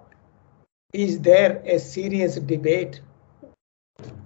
is there a serious debate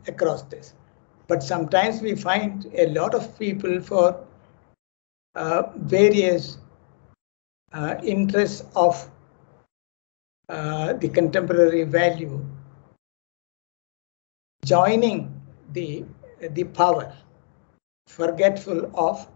across this? But sometimes we find a lot of people for uh, various uh, interests of uh, the contemporary value joining the the power forgetful of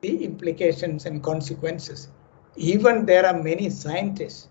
the implications and consequences even there are many scientists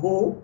who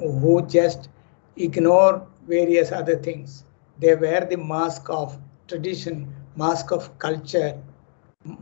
who just ignore various other things they wear the mask of tradition mask of culture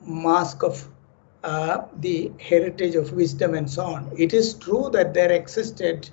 mask of uh, the heritage of wisdom and so on. It is true that there existed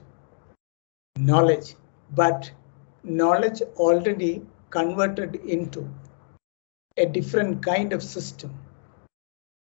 knowledge, but knowledge already converted into a different kind of system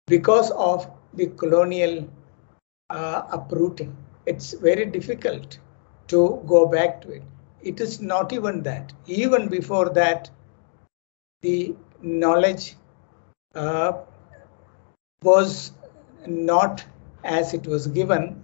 because of the colonial uh, uprooting. It's very difficult to go back to it. It is not even that. Even before that, the knowledge uh, was not as it was given,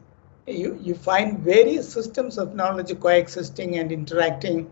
you, you find various systems of knowledge coexisting and interacting,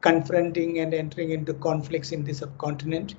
confronting and entering into conflicts in the subcontinent.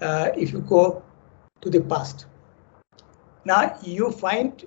Uh, if you go to the past. Now you find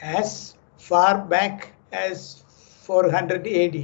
as far back as 400 AD,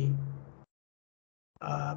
uh,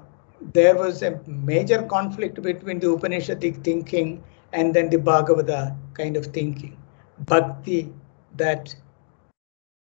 there was a major conflict between the Upanishadic thinking and then the Bhagavata kind of thinking. Bhakti that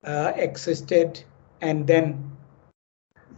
uh, existed and then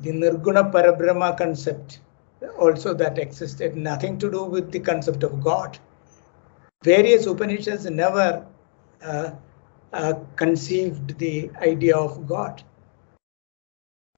the Nirguna Parabrahma concept also that existed, nothing to do with the concept of God. Various Upanishads never uh, uh, conceived the idea of God.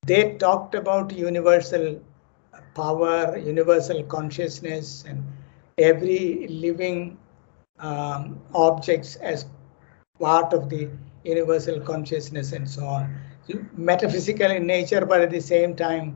They talked about universal power, universal consciousness, and every living um, objects as part of the universal consciousness and so on. Metaphysical in nature, but at the same time,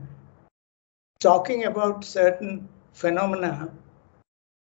talking about certain phenomena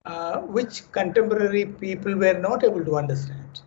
uh, which contemporary people were not able to understand.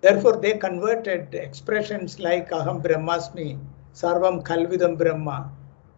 Therefore, they converted expressions like Aham Brahmasmi, Sarvam Kalvidam Brahma,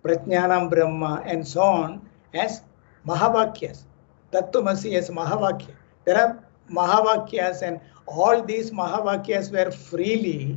Prajnanam Brahma, and so on as Mahavakyas. Tattvamasi as Mahavakya. There are Mahavakyas and all these Mahavakyas were freely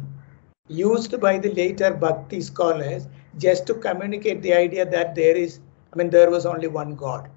used by the later Bhakti scholars just to communicate the idea that there is, I mean, there was only one God.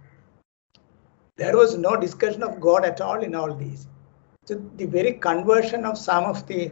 There was no discussion of God at all in all these. So the very conversion of some of the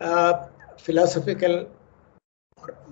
uh, philosophical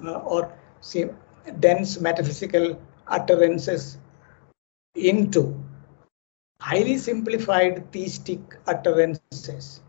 or, uh, see, dense metaphysical utterances into highly simplified theistic utterances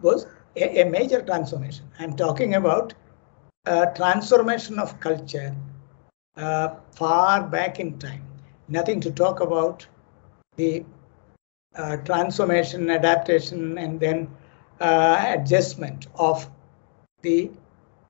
was a, a major transformation. I'm talking about a transformation of culture uh, far back in time. Nothing to talk about the uh, transformation, adaptation, and then uh, adjustment of the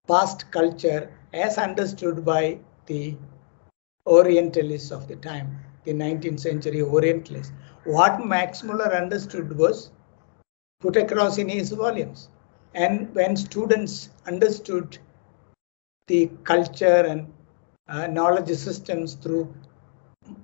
past culture as understood by the Orientalists of the time the 19th century Orientalists. What Max Muller understood was put across in his volumes. And when students understood the culture and uh, knowledge systems through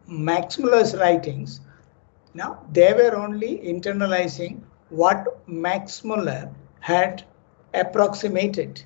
Max Muller's writings. Now, they were only internalizing what Max Muller had approximated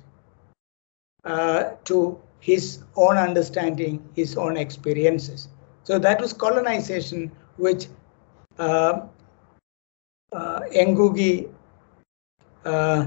uh, to his own understanding, his own experiences. So that was colonization, which uh, uh, Ngugi uh,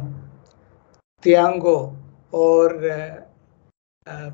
Thiong'o or uh, uh,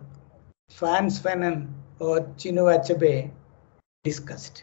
Frantz Fanon or Chinua Achebe discussed.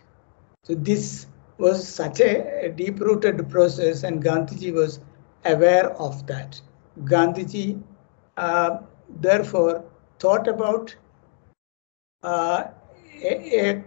So this was such a deep-rooted process and Gandhiji was aware of that. Gandhiji uh, therefore thought about uh, a, a,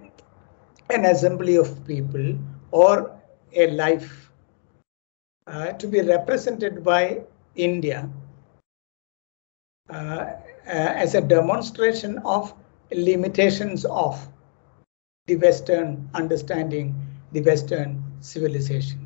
an assembly of people or a life uh, to be represented by India uh, uh, as a demonstration of limitations of the Western understanding, the Western civilization.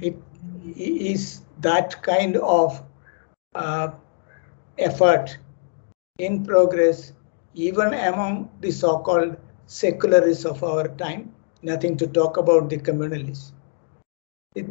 It is that kind of uh, effort in progress, even among the so-called secularists of our time, nothing to talk about the communalists. It,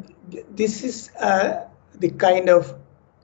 this is uh, the kind of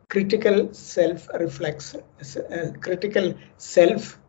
critical self-reflection, uh, critical self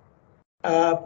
uh,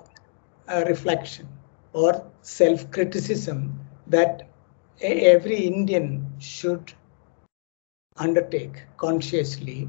uh, reflection or self-criticism that every Indian should undertake consciously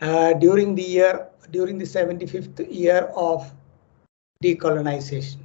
uh, during the year during the 75th year of decolonization.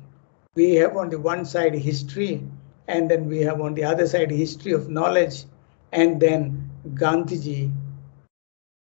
We have on the one side history, and then we have on the other side history of knowledge, and then Gandhiji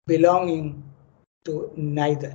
belonging to neither.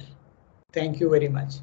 Thank you very much.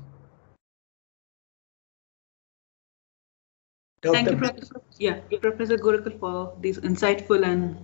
Dr. Thank you, Professor. Yeah, Professor Gurukkal, for this insightful and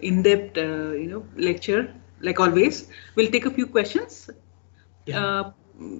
in-depth, uh, you know, lecture like always. We'll take a few questions. Yeah. Uh,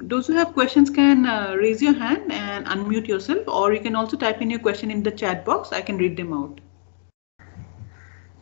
those who have questions can uh, raise your hand and unmute yourself, or you can also type in your question in the chat box. I can read them out.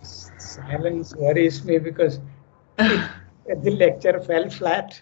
Silence worries me because the lecture fell flat.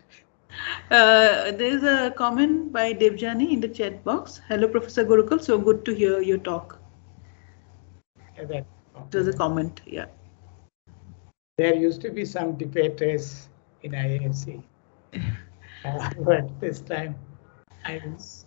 Uh, there's a comment by Devjani in the chat box. Hello, Professor Gurukkal. So good to hear your talk. There's a comment. Yeah there used to be some debaters in IISc, uh, but this time I was.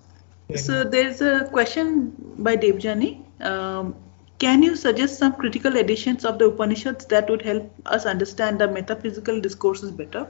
So there's a question by Devjani. Um, can you suggest some critical editions of the Upanishads that would help us understand the metaphysical discourses better?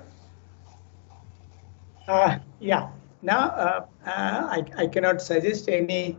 Uh, yeah. Now, uh, uh, I, I cannot suggest any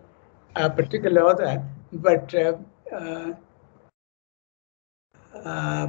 uh, particular author, but uh, uh,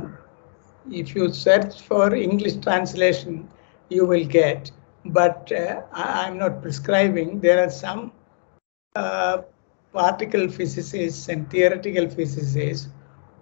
if you search for English translation, you will get. But uh, I, am not prescribing. There are some uh, particle physicists and theoretical physicists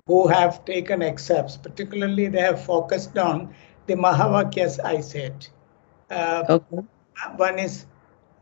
who have taken excerpts. Particularly, they have focused on the Mahavakyas I said. Uh, okay. One is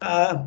uh,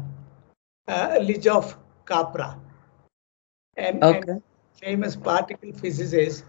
uh, Ljoff Capra, and, okay. and famous particle physicist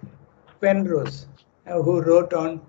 Penrose. Uh, who wrote on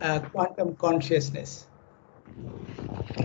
uh, quantum consciousness.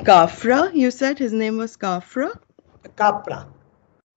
Kafra, you said his name was Kafra? Capra.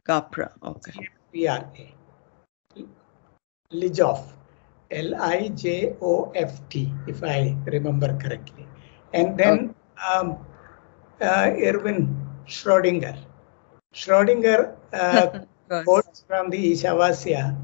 Capra, okay. P-R-A. Ljoff, L-I-J-O-F-T, if I remember correctly. And then okay. um, uh, Erwin Schrodinger. Schrodinger uh, quotes from the Ishavasya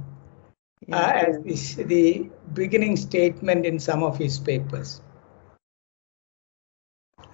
uh, as the beginning statement in some of his papers.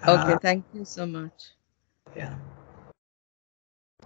Okay, uh, thank you so much. Yeah.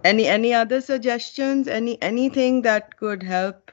Any any other suggestions? Any anything that could help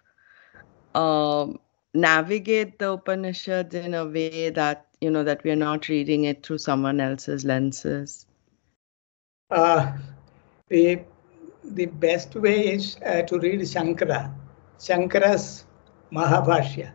um, navigate the Upanishads in a way that you know that we are not reading it through someone else's lenses? Uh, the the best way is uh, to read Shankara, Shankara's Mahabhashya.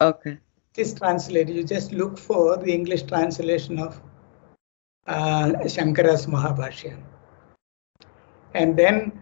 Okay. This translated. You just look for the English translation of uh, Shankara's Mahabhashya. And then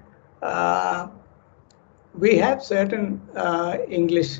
uh, we have certain uh, English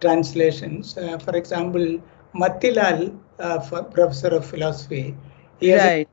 translations. Uh, for example, Matilal uh, professor of philosophy. He right.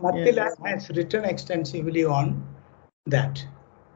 Mattila yes. has written extensively on that.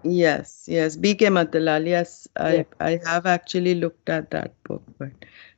Yes, yes. B.K. Matilal. Yes, I, I have actually looked at that book, but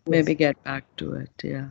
maybe get back to it. Yeah.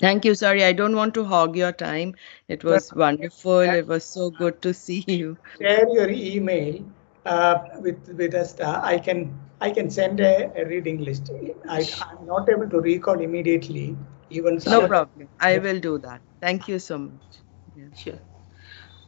Thank you. Sorry, I don't want to hog your time. It was wonderful. It was so good to see you. Share your email uh, with with us. Uh, I can I can send a, a reading list. I, am not able to recall immediately. Even no problem. I will do that. Thank you so much. Yeah. Sure.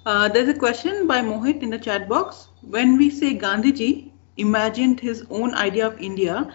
Uh, there's a question by Mohit in the chat box. When we say Gandhiji imagined his own idea of India,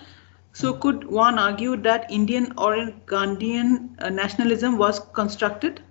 so could one argue that Indian or Gandhian uh, nationalism was constructed?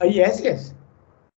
Uh, yes, yes.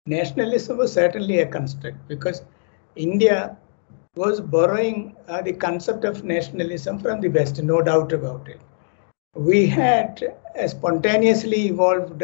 Nationalism was certainly a construct because India was borrowing uh, the concept of nationalism from the West, no doubt about it. We had a spontaneously evolved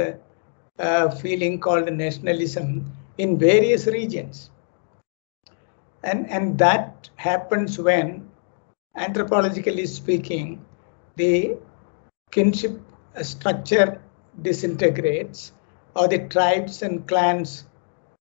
uh, feeling called nationalism in various regions. And, and that happens when anthropologically speaking, the kinship structure disintegrates or the tribes and clans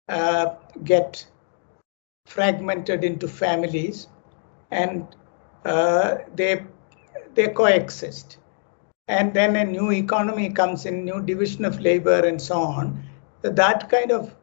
uh, get fragmented into families and uh, they they coexist and then a new economy comes in new division of labor and so on that kind of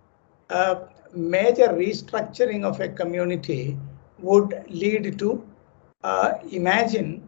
uh, major restructuring of a community would lead to uh, imagine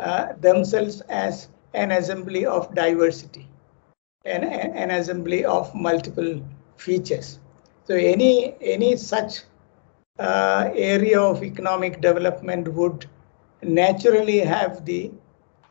uh, themselves as an assembly of diversity, an, an assembly of multiple features. So any, any such uh, area of economic development would naturally have the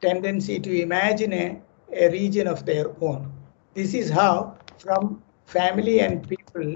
tendency to imagine a, a region of their own. This is how from family and people,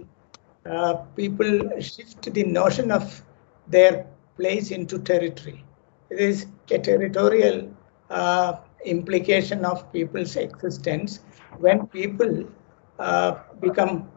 uh, people shift the notion of their place into territory. It is a territorial uh, implication of people's existence when people uh, become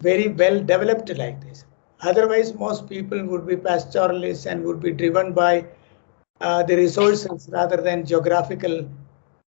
very well developed like this. Otherwise, most people would be pastoralists and would be driven by uh, the resources rather than geographical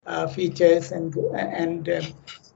uh, features and and um,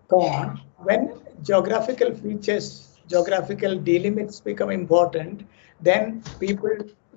so on. When geographical features, geographical delimits become important, then people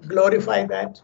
glorify that,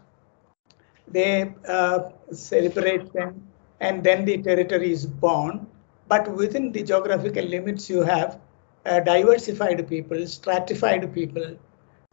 they uh, celebrate them, and then the territory is born. But within the geographical limits, you have uh, diversified people, stratified people,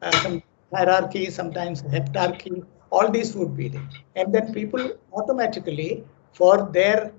uh, some hierarchy, sometimes heterarchy, all these would be there. And then people automatically, for their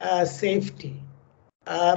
uh, safety, uh,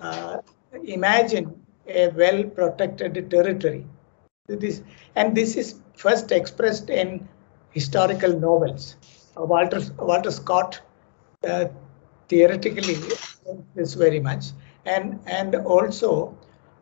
uh, imagine a well protected territory. This, and this is first expressed in historical novels. Uh, Walter, Walter Scott uh, theoretically this very much, and and also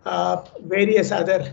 uh, various other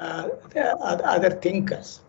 other thinkers.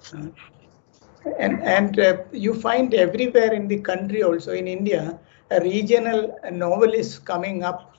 And and uh, you find everywhere in the country, also in India, a regional novelist coming up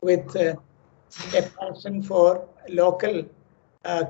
with uh, a passion for local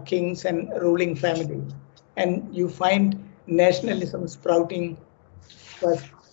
kings and ruling families and you find nationalism sprouting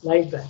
like that.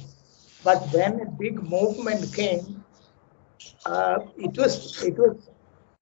But when a big movement came, uh, it was it was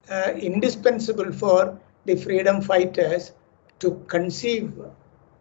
uh, indispensable for the freedom fighters to conceive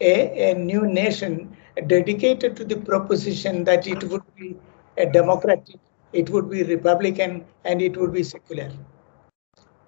a, a new nation dedicated to the proposition that it would be a democratic, it would be republican, and it would be secular.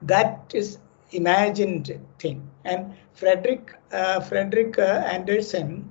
That is imagined thing. And Frederick uh, Frederick uh, Anderson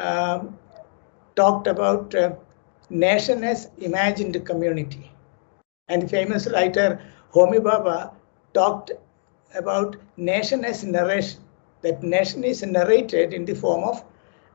um, talked about uh, nation as imagined community. And famous writer Homi Bhabha talked about nation as narration. That nation is narrated in the form of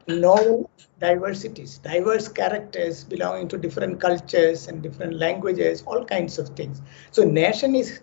novel diversities, diverse characters belonging to different cultures and different languages, all kinds of things. So nation is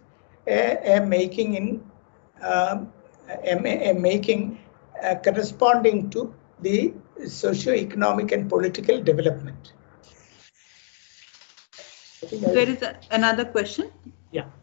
a, a making in um, a, a, making uh, corresponding to the socio-economic and political development. There is a, another question.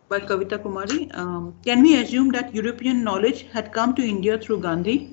By Kavita Kumari. Um, can we assume that European knowledge had come to India through Gandhi?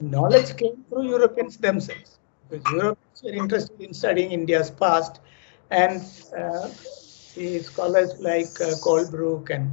Knowledge came through Europeans themselves. Because Europeans were interested in studying India's past, and uh, the scholars like uh, Colebrooke and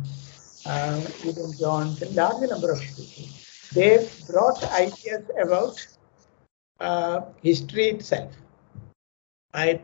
uh, Eden Johns and large number of people, they brought ideas about uh, history itself. Right?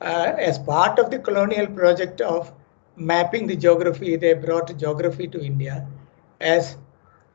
Uh, as part of the colonial project of mapping the geography, they brought geography to India as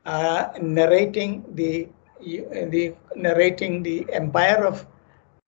uh, narrating the the narrating the empire of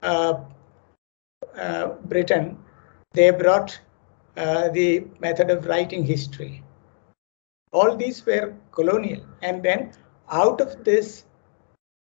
uh, uh, Britain. They brought uh, the method of writing history. All these were colonial, and then out of this,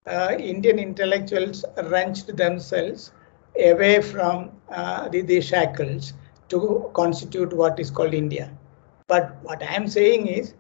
uh, Indian intellectuals wrenched themselves away from uh, the, the shackles to constitute what is called India. But what I am saying is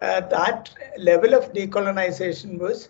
uh, that level of decolonization was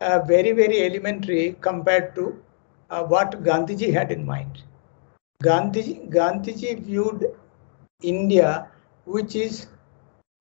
uh, very, very elementary compared to uh, what Gandhiji had in mind. Gandhiji, Gandhiji viewed India, which is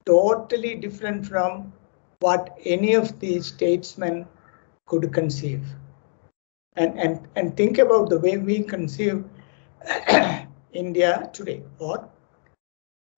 totally different from what any of the statesmen could conceive. And, and, and think about the way we conceive India today, or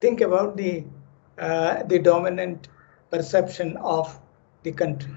think about the, uh, the dominant perception of the country.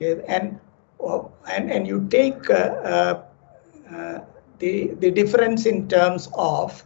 And, and, and you take uh, uh, uh, the, the difference in terms of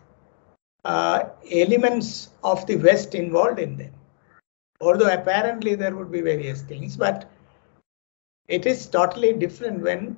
uh, elements of the West involved in them. Although apparently there would be various things, but it is totally different when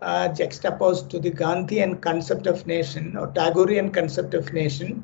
uh, juxtaposed to the Gandhian concept of nation or Tagorean concept of nation,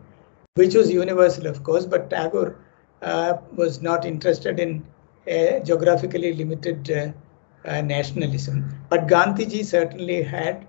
which was universal, of course, but Tagore uh, was not interested in a geographically limited uh, uh, nationalism. But Gandhiji certainly had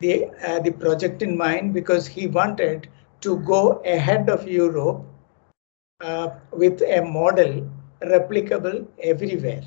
the, uh, the project in mind because he wanted to go ahead of Europe with a model replicable everywhere.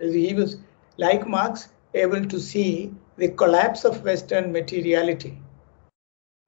He was, like Marx, able to see the collapse of Western materiality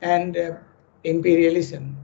and uh, imperialism.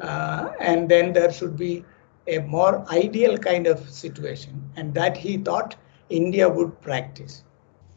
Uh, and then there should be a more ideal kind of situation, and that he thought India would practice.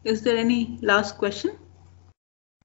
Is there any last question?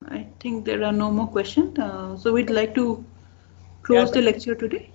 I think there are no more questions. Uh, so we'd like to close yeah, the lecture today.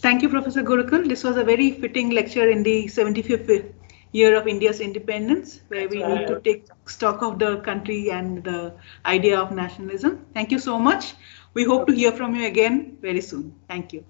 Thank you, Professor Gurukkal. This was a very fitting lecture in the 75th year of India's independence, where we need to take stock of the country and the idea of nationalism. Thank you so much. We hope to hear from you again very soon. Thank you.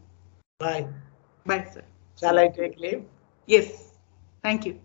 Bye. Bye, sir. Shall I take leave? Yes. Thank you.